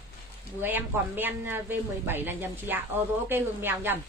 vừa em comment à, V17 là nhầm chị ạ. À. ờ rồi ok hương mèo nhầm.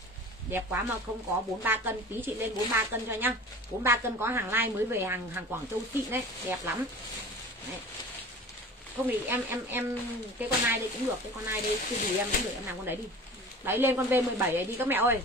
Đẹp quá mà không có 43 cân, tí chị lên 43 cân cho nhá. 43 cân có hàng lai mới về hàng hàng Quảng Châu thị đấy, đẹp lắm. Đấy. không thì em em em, cái con này đây cũng được, cái con này đây chưa đủ em cũng được em làm con đấy đi. Đấy, lên con V17 này đi các mẹ ơi.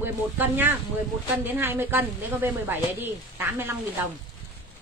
11 cân nhá 11 cân đến 20 cân, lên con V17 này đi 85.000 đồng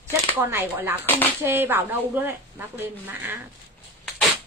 chất con này gọi là không chê vào đâu nữa đấy. Bác lên mã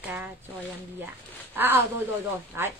ca cho em đi ạ. À. à, rồi rồi rồi. Đấy.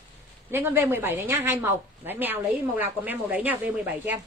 Lên con V17 này nhá hai màu. Đấy mèo lấy màu nào comment màu đấy nhá V17 cho em.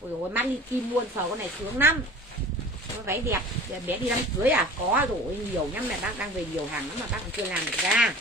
Ôi rồi mắt đi kim luôn sờ con này sướng lắm. Con váy đẹp bé đi đám cưới à? Có rồi nhiều nhá. Mẹ bác đang về nhiều hàng lắm mà bác còn chưa làm được ra.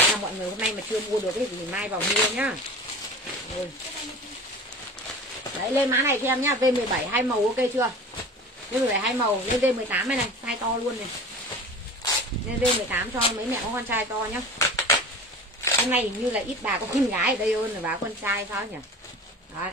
Nên là mọi người hôm nay mà chưa mua được cái thì mai vào mua nhá. Rồi đấy lên mã này cho em nhá V17 hai màu ok chưa? Nên phải hai màu lên V18 này này, size to luôn này. Lên V18 cho mấy mẹ có con trai to nhá. Hôm nay hình như là ít bà có con gái ở đây hơn là bà con trai sao nhỉ? Đấy.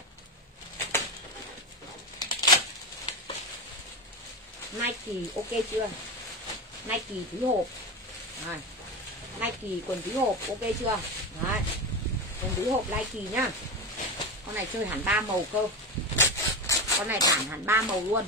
Nike, ok chưa? Nike túi hộp. Rồi. Nike quần túi hộp, ok chưa? Đấy. Quần túi hộp Nike nhá. Con này chơi hẳn ba màu cơ. Con này tản hẳn ba màu luôn.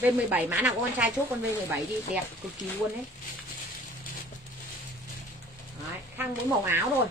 V17 mã nào con trai chốt con V17 đi đẹp cực kỳ luôn đấy. Đấy, khăn mỗi màu áo thôi.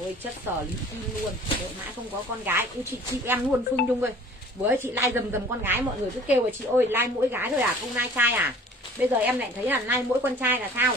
Ôi chất sở lý tin luôn. Đợi mãi không có con gái. Ôi, chị chị em luôn Phương Nhung ơi. Với chị like dầm dầm con gái mọi người cứ kêu là chị ơi like mỗi gái thôi à không like trai à? Bây giờ em lại thấy là like mỗi con trai là sao?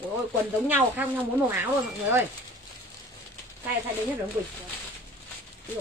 Ôi quần giống nhau khác nhau mỗi màu áo thôi mọi người ơi. Sai sai đến nhất rồi Quỳnh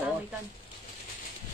20 cân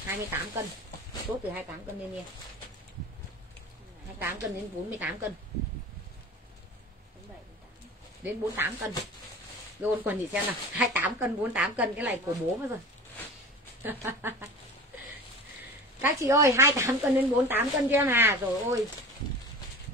28 cân Tốt từ 28 cân lên nha. 28 cân đến 48 cân. Đến 48 cân. Rồi quần chị xem nào 28 cân 48 cân, cái này của bố mới rồi. Các chị ơi 28 cân đến 48 cân cho em à Rồi ôi.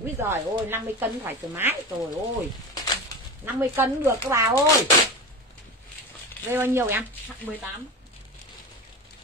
Úi giời ôi 50 cân phải thoải mái, Rồi ôi. 50 cân được các bà ơi. Về bao nhiêu em? 18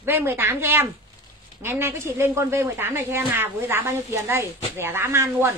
V18 cho em. Ngày hôm nay các chị lên con V18 này cho em à Với giá bao nhiêu tiền đây? Rẻ dã man luôn.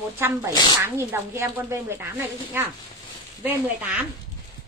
178.000 đồng cho em con V18 này các chị nhá. V18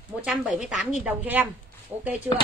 178.000 đồng cho em. Ok chưa?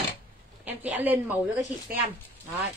Em sẽ lên màu cho các chị xem. Rồi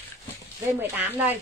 V18 đây.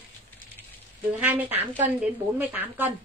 Từ 28 cân đến 48 cân.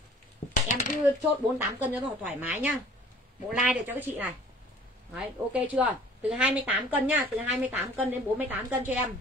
Em cứ chốt 48 cân cho nó thoải mái nhá. Bộ like để cho các chị này. Đấy, ok chưa? Từ 28 cân nhá Từ 28 cân đến 48 cân cho em.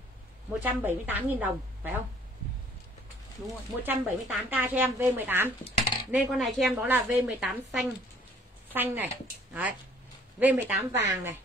178.000 đồng, Phải không? Đúng rồi 178k cho em V18 nên con này cho em đó là V18 xanh xanh này, đấy. V18 vàng này,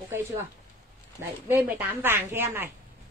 ok chưa? Đấy V18 vàng cho em này.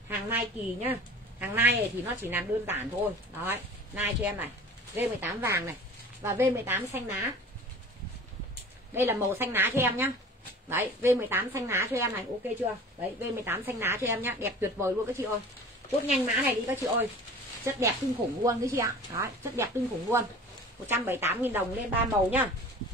Hàng Nike kỳ nhá. Hàng Nike này thì nó chỉ làm đơn giản thôi. Đấy, Nike cho em này. V18 vàng này. Và V18 xanh lá. Đây là màu xanh lá cho em nhá đấy V18 xanh lá cho em này, ok chưa? Đấy V18 xanh lá cho em nhá, đẹp tuyệt vời luôn các chị ơi. Chốt nhanh mã này đi các chị ơi. Chất đẹp kinh khủng luôn các chị ạ. Đấy, chất đẹp kinh khủng luôn. 178.000 đồng lên ba màu nhá.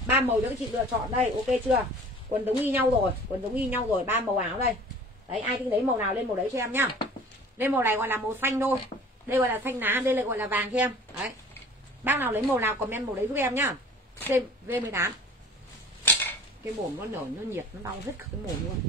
Ba màu cho các chị lựa chọn đây, ok chưa? Quần giống y nhau rồi, quần giống y nhau rồi, ba màu áo đây. Đấy, ai thích lấy màu nào lên màu đấy cho em nhá. Lên màu này gọi là màu xanh thôi. Đây gọi là xanh lá, đây lại gọi là vàng cho em. Đấy. Bác nào lấy màu nào comment màu đấy giúp em nhá. Thêm V18 cái mồm nó nổi, nó nhiệt, nó đau hết cái mồm luôn.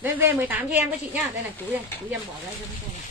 Đây v 18 cho em các chị nhá. Đây là chú này chú em bỏ ra cho nó xem này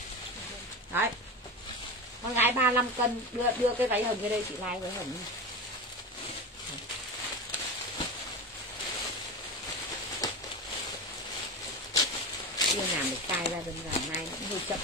đấy. Con gái 35 cân, đưa đưa cái váy hồng ra đây, chị lai váy hồng này. chưa làm được tay ra đơn giản mai cũng hơi chậm.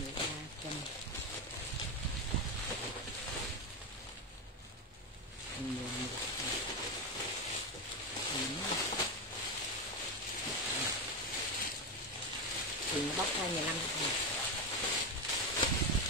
13 cân.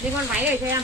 Lên con váy này cho em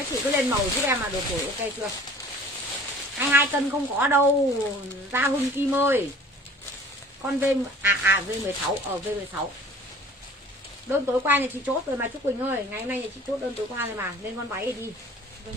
các chị cứ lên màu giúp em mà được rồi ok chưa? 22 cân không có đâu. Ra hưng kim ơi. Con v à à v 16 ở ờ, v 16 đơn tối qua nhà chị chốt rồi mà chúc quỳnh ơi. Ngày hôm nay nhà chị chốt đơn tối qua rồi mà. Lên con váy này đi. V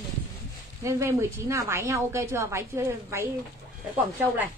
nên V19 là váy nha, ok chưa? Váy chưa? Váy váy Quảng Châu này.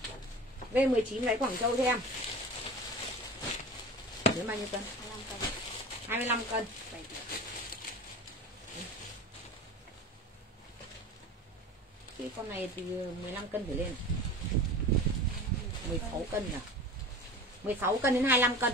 V19 váy Quảng Châu cho em. Đến bao nhiêu cân. 25 cân 25 cân. 7 triệu cái con này từ 15 cân trở lên. 16 cân nhỉ 16 cân đến 25 cân.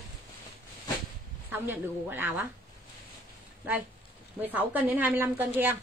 Xong nhận được gọi nào á? Đây 16 cân đến 25 cân cho em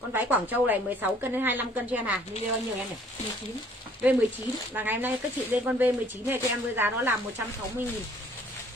Con váy Quảng Châu này 16 cân đến 25 cân cho em à Như bao nhiêu em nhỉ? 19 V19 Và ngày hôm nay các chị lên con V19 này cho em với giá đó là 160 nghìn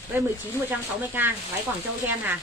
V19 160k Váy Quảng Châu cho em à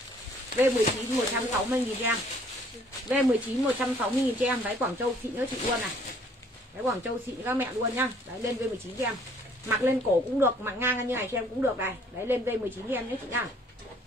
V19 160.000 cho em V19 160.000 cho em Váy Quảng Châu xịn nữa chị luôn này Váy Quảng Châu xịn các mẹ luôn nhá. Đấy, lên V19 cho em Mặc lên cổ cũng được, Mặc ngang như này cho em cũng được này. Đấy, lên V19 cho em nhé chị nhá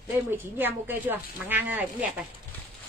V19 cho em ok chưa? Mặc ngang như này cũng đẹp này.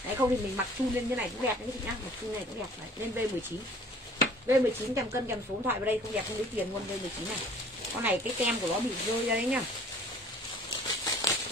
Đấy, không thì mình mặc chun lên như này cũng đẹp đấy chị nhá. Mặc chun này cũng đẹp đấy Lên V19 V19 kèm cân kèm số điện thoại vào đây không đẹp, không lấy tiền luôn V19 này. Con này cái kem của nó bị rơi ra đấy nhá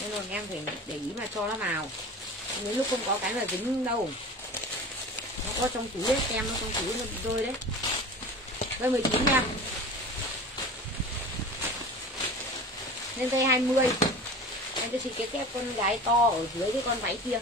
nên là em phải để ý mà cho nó vào. Nếu lúc không có cái là dính đâu. Nó có trong túi đấy em nó trong túi nó rơi đấy. Rơi 19 nha. Lên dây 20 em cho chị cái kép con gái to ở dưới cái con váy kia.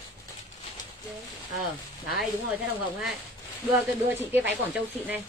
Ờ đấy, đúng rồi thế đồng hồng ấy. Đưa cái, đưa chị cái váy Quảng Châu chị này.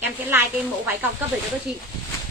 Em sẽ like cái mẫu váy cao cấp để cho các chị.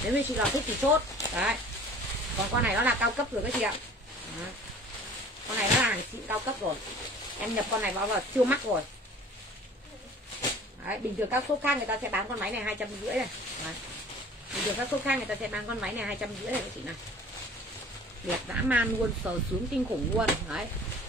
Nếu như chị nào thích thì chốt. Đấy. Còn con này nó là cao cấp rồi các chị ạ đấy. con này nó là hàng xịn cao cấp rồi. Em nhập con này vào giờ siêu mắc rồi. Đấy, bình thường các shop khác người ta sẽ bán con máy này hai trăm rưỡi này. Đấy. bình thường các shop khác người ta sẽ bán con máy này hai trăm rưỡi này các chị này đẹp dã man luôn sờ xuống kinh khủng luôn. Đấy.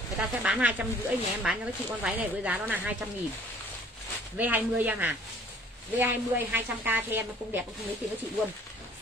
Người ta sẽ bán hai trăm rưỡi nhà em bán cho các chị con váy này với giá đó là 200 nghìn. V20 nha hà V20 200k cho em nó cũng đẹp cũng không lấy tiền các chị luôn.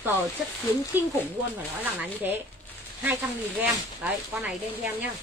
Sờ chất xuống kinh khủng luôn phải nói rằng là như thế. 200 nghìn cho em đấy con này lên cho em nhá.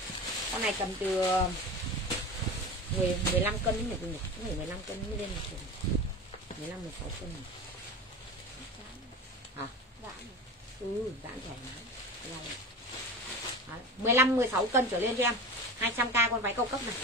Con này tầm từ 10, 15 cân đến được nhỉ 15 cân mới lên được 15 16 cân. Này. à. Giãn ừ giãn thoải mái Lâu. Đấy, 15 16 cân trở lên cho em. 200k con váy cao cấp này.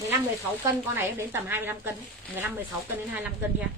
15 16 cân con này đến tầm 25 cân. đấy. 15 16 cân đến 25 cân cho em.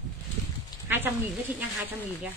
200 nghìn các chị nha 200 nghìn nha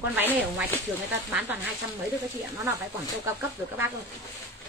con váy này ở ngoài thị trường người ta bán toàn 200 mấy thôi các chị ạ. Nó là váy Quảng Châu cao cấp rồi các bác ơi.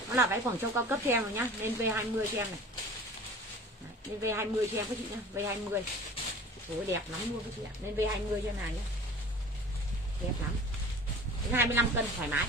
Nó là váy Quảng Châu cao cấp cho em rồi nhá. Lên V20 cho em này. Lên V20 cho em các chị nhá. V20 Ôi đẹp lắm luôn các chị ạ. Lên V20 cho em nào nhá. Đẹp lắm. đến 25 cân thoải mái.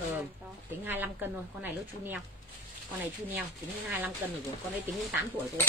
Ờ. Tính 25 cân thôi. Con này nó chu neo con này chu neo tính đến 25 cân rồi, con đây tính đến 8 tuổi thôi.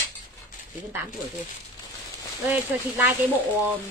Tính đến 8 tuổi thôi. Ê, cho chị like cái bộ uh,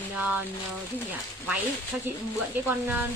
gì nhỉ? Váy cho chị mượn cái con uh,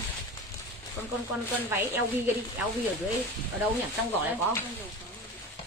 con con con con váy LV kia đi. LV ở dưới ở đâu nhỉ? Trong giỏ này có không?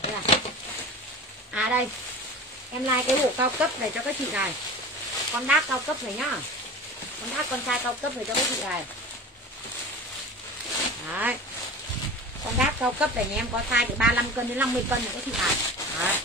Đây là à đây. Em like cái bộ cao cấp này cho các chị này. Con đác cao cấp này nhá. Con đác con trai cao cấp này cho các chị này. Đấy. Con đác cao cấp này nhà em có size từ 35 cân đến 50 cân này các chị này. Đấy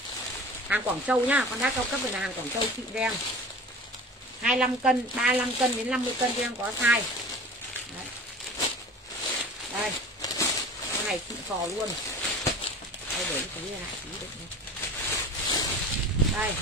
hàng Quảng Châu nhá, con đá cao cấp này là hàng Quảng Châu chị cho em 25 cân 35 cân đến 50 cân cho em có size. Đấy. đây. Con này chị sò luôn. Đây, để cái này lại tí được đây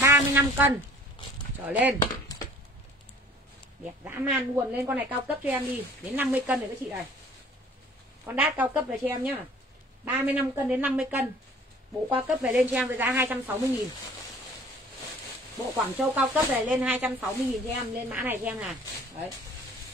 35 cân. Trở lên. Đẹp dã man luôn, lên con này cao cấp cho em đi. Đến 50 cân này các chị này. Con đát cao cấp này cho em nhá. 35 cân đến 50 cân bộ cao cấp này lên cho em với giá 260 nghìn. Bộ Quảng Châu cao cấp này lên 260 nghìn cho em, lên mã này cho em này đấy.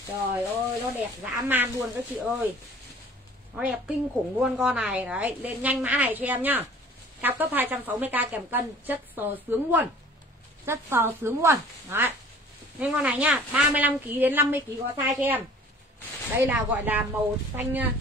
Trời ơi, nó đẹp dã man luôn các chị ơi. Nó đẹp kinh khủng luôn con này. Đấy, lên nhanh mã này cho em nhá. Cao cấp 260k kèm cân, chất sờ sướng luôn. Chất sờ sướng luôn. Đấy. Nên con này nhá 35 kg đến 50 kg có size cho em. Đây là gọi là màu xanh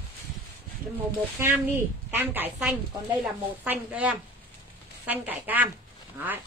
màu một cam đi. Cam cải xanh. Còn đây là màu xanh cho em. Xanh cải cam. Đấy.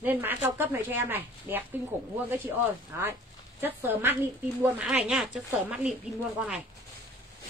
Nên mã cao cấp này cho em này. Đẹp kinh khủng luôn các chị ơi. Đấy. Chất sờ mắt lịm tim luôn mã này nhá chất sờ mắt lịm tim luôn con này.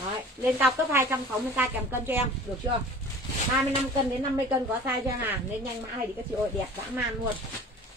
Đấy. Lên cao cấp 260k kèm cân cho em. Được chưa? 35 cân đến 50 cân có size cho em à. Nên nhanh mã này đi các chị ơi. Đẹp dã man luôn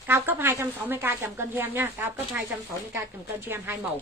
cao cấp 260k kèm cân cho em nha cao cấp 260k kèm cân cho em hai màu.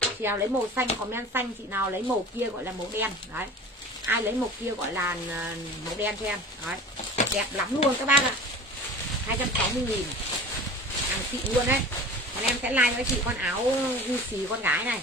Chị nào lấy màu xanh, comment xanh, chị nào lấy màu kia gọi là màu đen. Đấy. Ai lấy màu kia gọi là ờ, màu đen cho em. Đấy. Đẹp lắm luôn các bác ạ. 260 nghìn. Hàng xịn luôn đấy. Còn em sẽ like cho chị con áo ghi xì con gái này.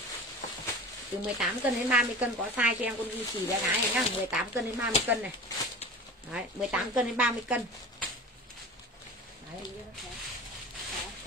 Từ 18 cân đến 30 cân có size cho em con ghi xì bé gái này nhá. 18 cân đến 30 cân này. Đấy 18 cân đến 30 cân. Đấy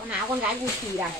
con áo con gái Gucci này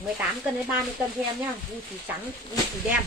18 cân đến 30 cân cho em nhá Gucci trắng Gucci đen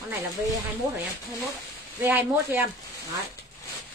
con này là V21 rồi em 21 V21 cho em Đấy.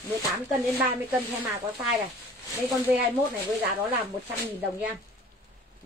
18 cân đến 30 cân cho em mà có size này đây con V21 này với giá đó là 100.000 đồng nha em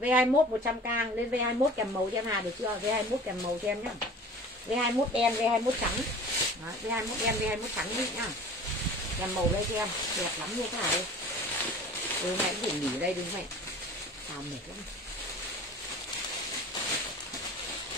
V21 100k lên V21 kèm màu cho em Hà được chưa V21 kèm màu cho em nhá V21 đen V21 trắng Đấy, V21 đen V21 trắng đi nhá kèm màu đây cho em đẹp lắm luôn các bạn ơi ừ, mẹ cũng nghỉ ở đây đúng không ạ xào mệt lắm.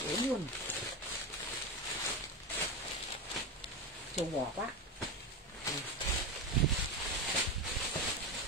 Ốm luôn. Trông bỏ quá.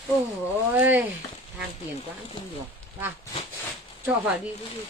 Ôi than tiền quá không được. Vào cho vào đi, đi, đi.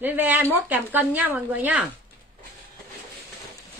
lên về 21 kèm cân nhá mọi người nhá.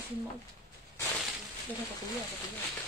Xin đây có cái gì có cái gì.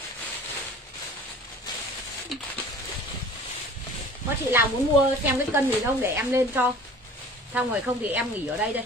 Có chị nào muốn mua xem cái cân gì không để em lên cho. Xong rồi không thì em nghỉ ở đây đây.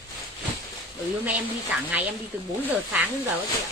Bởi vì hôm nay em đi cả ngày, em đi từ 4 giờ sáng đến giờ chị ạ.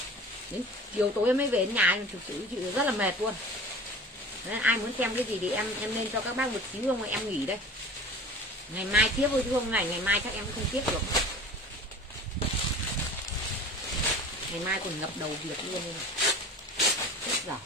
Đến chiều tối em mới về đến nhà em, thực sự chị rất là mệt luôn. Nên ai muốn xem cái gì thì em em lên cho các bác một xíu không em nghỉ đây. Ngày mai tiếp thôi chứ không ngày ngày mai chắc em không tiếp được. Ngày mai còn ngập đầu việc luôn. Rất này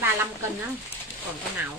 phải 35 cân á. Còn con nào?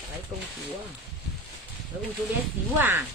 Không váy công chúa. Đấy công chúa bé xíu à.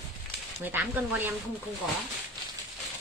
18 cân con em không không có.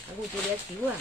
Đấy công chúa bé xíu à.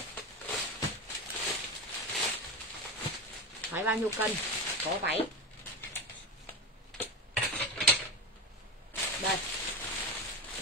Phải bao nhiêu cân? Có váy đây.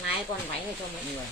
Mai con váy này cho mọi người.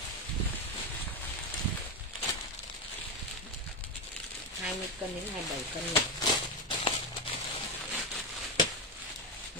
20 cân đến 27 cân này.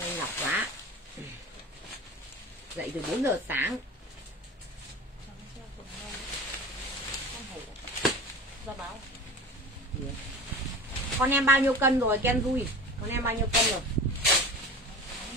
Nhanh lọc quá. Dậy từ 4 giờ sáng. Con em bao nhiêu cân rồi Ken vui con em bao nhiêu cân rồi?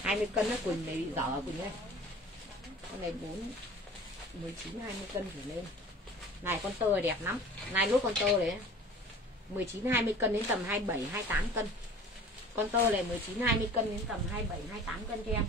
20 cân nó quỳnh này bị dở quỳnh đây con này 4 19 20 cân trở lên. Này con tơ đẹp lắm. Này lốt con tơ đấy. 19 20 cân đến tầm 27 28 cân con tơ này 19 20 cân đến tầm 27 28 cân cho em.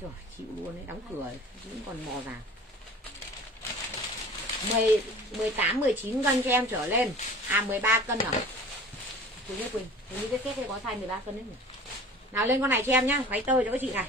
Trời, chịu luôn đấy, đóng cửa vẫn còn mò vào 10 18 19 cân cho em trở lên. À 13 cân à? rồi Quỳnh nhé Quỳnh Hình như cái kết này có size 13 cân đấy nhỉ? Nào lên con này cho em nhá, Váy tơ cho các chị này.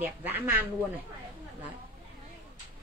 Đẹp dã man luôn này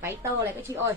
váy tơ này các chị ơi.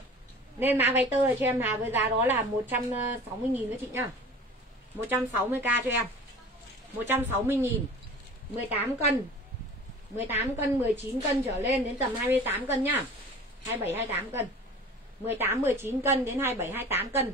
Nên mã váy tơ này cho em nào với giá đó là 160.000 các chị nhá. 160k cho em. 160.000 18 cân 18 cân 19 cân trở lên đến tầm 28 cân nhá. 27 28 cân. 18 19 cân đến 27 28 cân.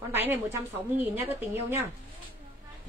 Con váy này 160 000 nhá các tình yêu nhá.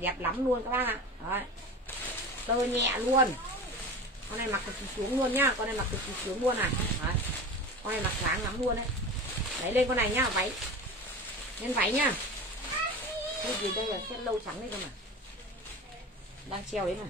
Đẹp lắm luôn các bác ạ. Đấy. tơ nhẹ luôn. Con này mặc cực kỳ xuống luôn nhá. Con này mặc cực kỳ xuống luôn này. Đấy con này mặc sáng lắm luôn đấy. Đấy lên con này nhá váy. Lên váy nhá cái gì đây là set lâu trắng đấy cơ mà. Đang treo đấy mà.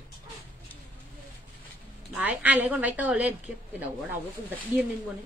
Đấy ai lấy con váy tơ lên? Kiếp, cái đầu nó đầu nó cũng giật điên lên luôn đấy.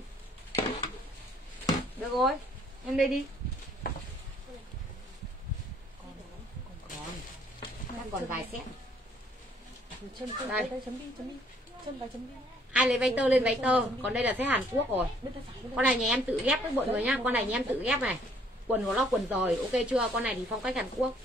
Được rồi em đây đi. Còn còn còn còn vài set. Đây ai lấy váy tơ lên váy tơ. Còn đây là thế Hàn Quốc rồi. Con này nhà em tự ghép với mọi người nhá con này nhà em tự ghép này. Quần của nó quần rời. Ok chưa? Con này thì phong cách Hàn Quốc.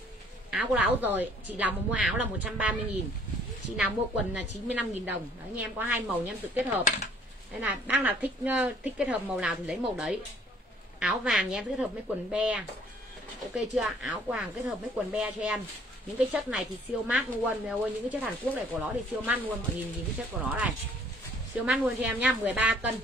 Áo của áo rồi chị nào mua áo là 130 nghìn. Chị nào mua quần là 95 nghìn đồng. Đấy, nhà em có hai màu, nhà em tự kết hợp. Đây là bác nào thích ờ, thích kết hợp màu nào thì lấy màu đấy. Áo vàng nhà em kết hợp với quần be. Ok chưa? Áo quàng kết hợp với quần be cho em. Những cái chất này thì siêu mát luôn. Ơi những cái chất Hàn Quốc này của nó thì siêu mát luôn. Mọi nhìn nhìn cái chất của nó này siêu mát luôn cho em nhá 13 cân.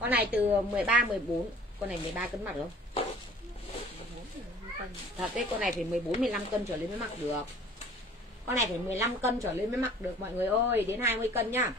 Con này từ 13 14 con này 13 cân mặt không thật đấy con này phải 14 15 cân trở lên mới mặc được. Con này phải 15 cân trở lên mới mặc được mọi người ơi đến 20 cân nhá.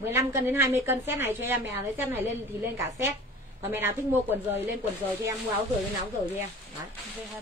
15 cân đến 20 cân set này cho em mẹ lấy set này lên thì lên cả set. Còn mẹ nào thích mua quần rời lên quần rời cho em mua áo rời lên áo rời cho em. Đấy. V23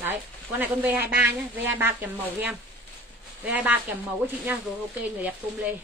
đấy con này con V23 nhá V23 kèm màu cho em. V23 kèm màu với chị nhá rồi ok người đẹp tôm lê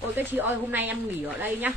ôi các chị ơi, hôm nay em nghỉ ở đây nhá.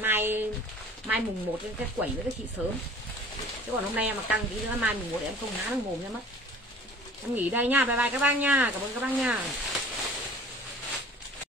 Mai mai mùng 1 em sẽ quẩy với các chị sớm. Chứ còn hôm nay em mà căng tí nữa, mai mùng 1 em không há được mồm ra mất. Em nghỉ đây nha bye bye các bác nha cảm ơn các bác nha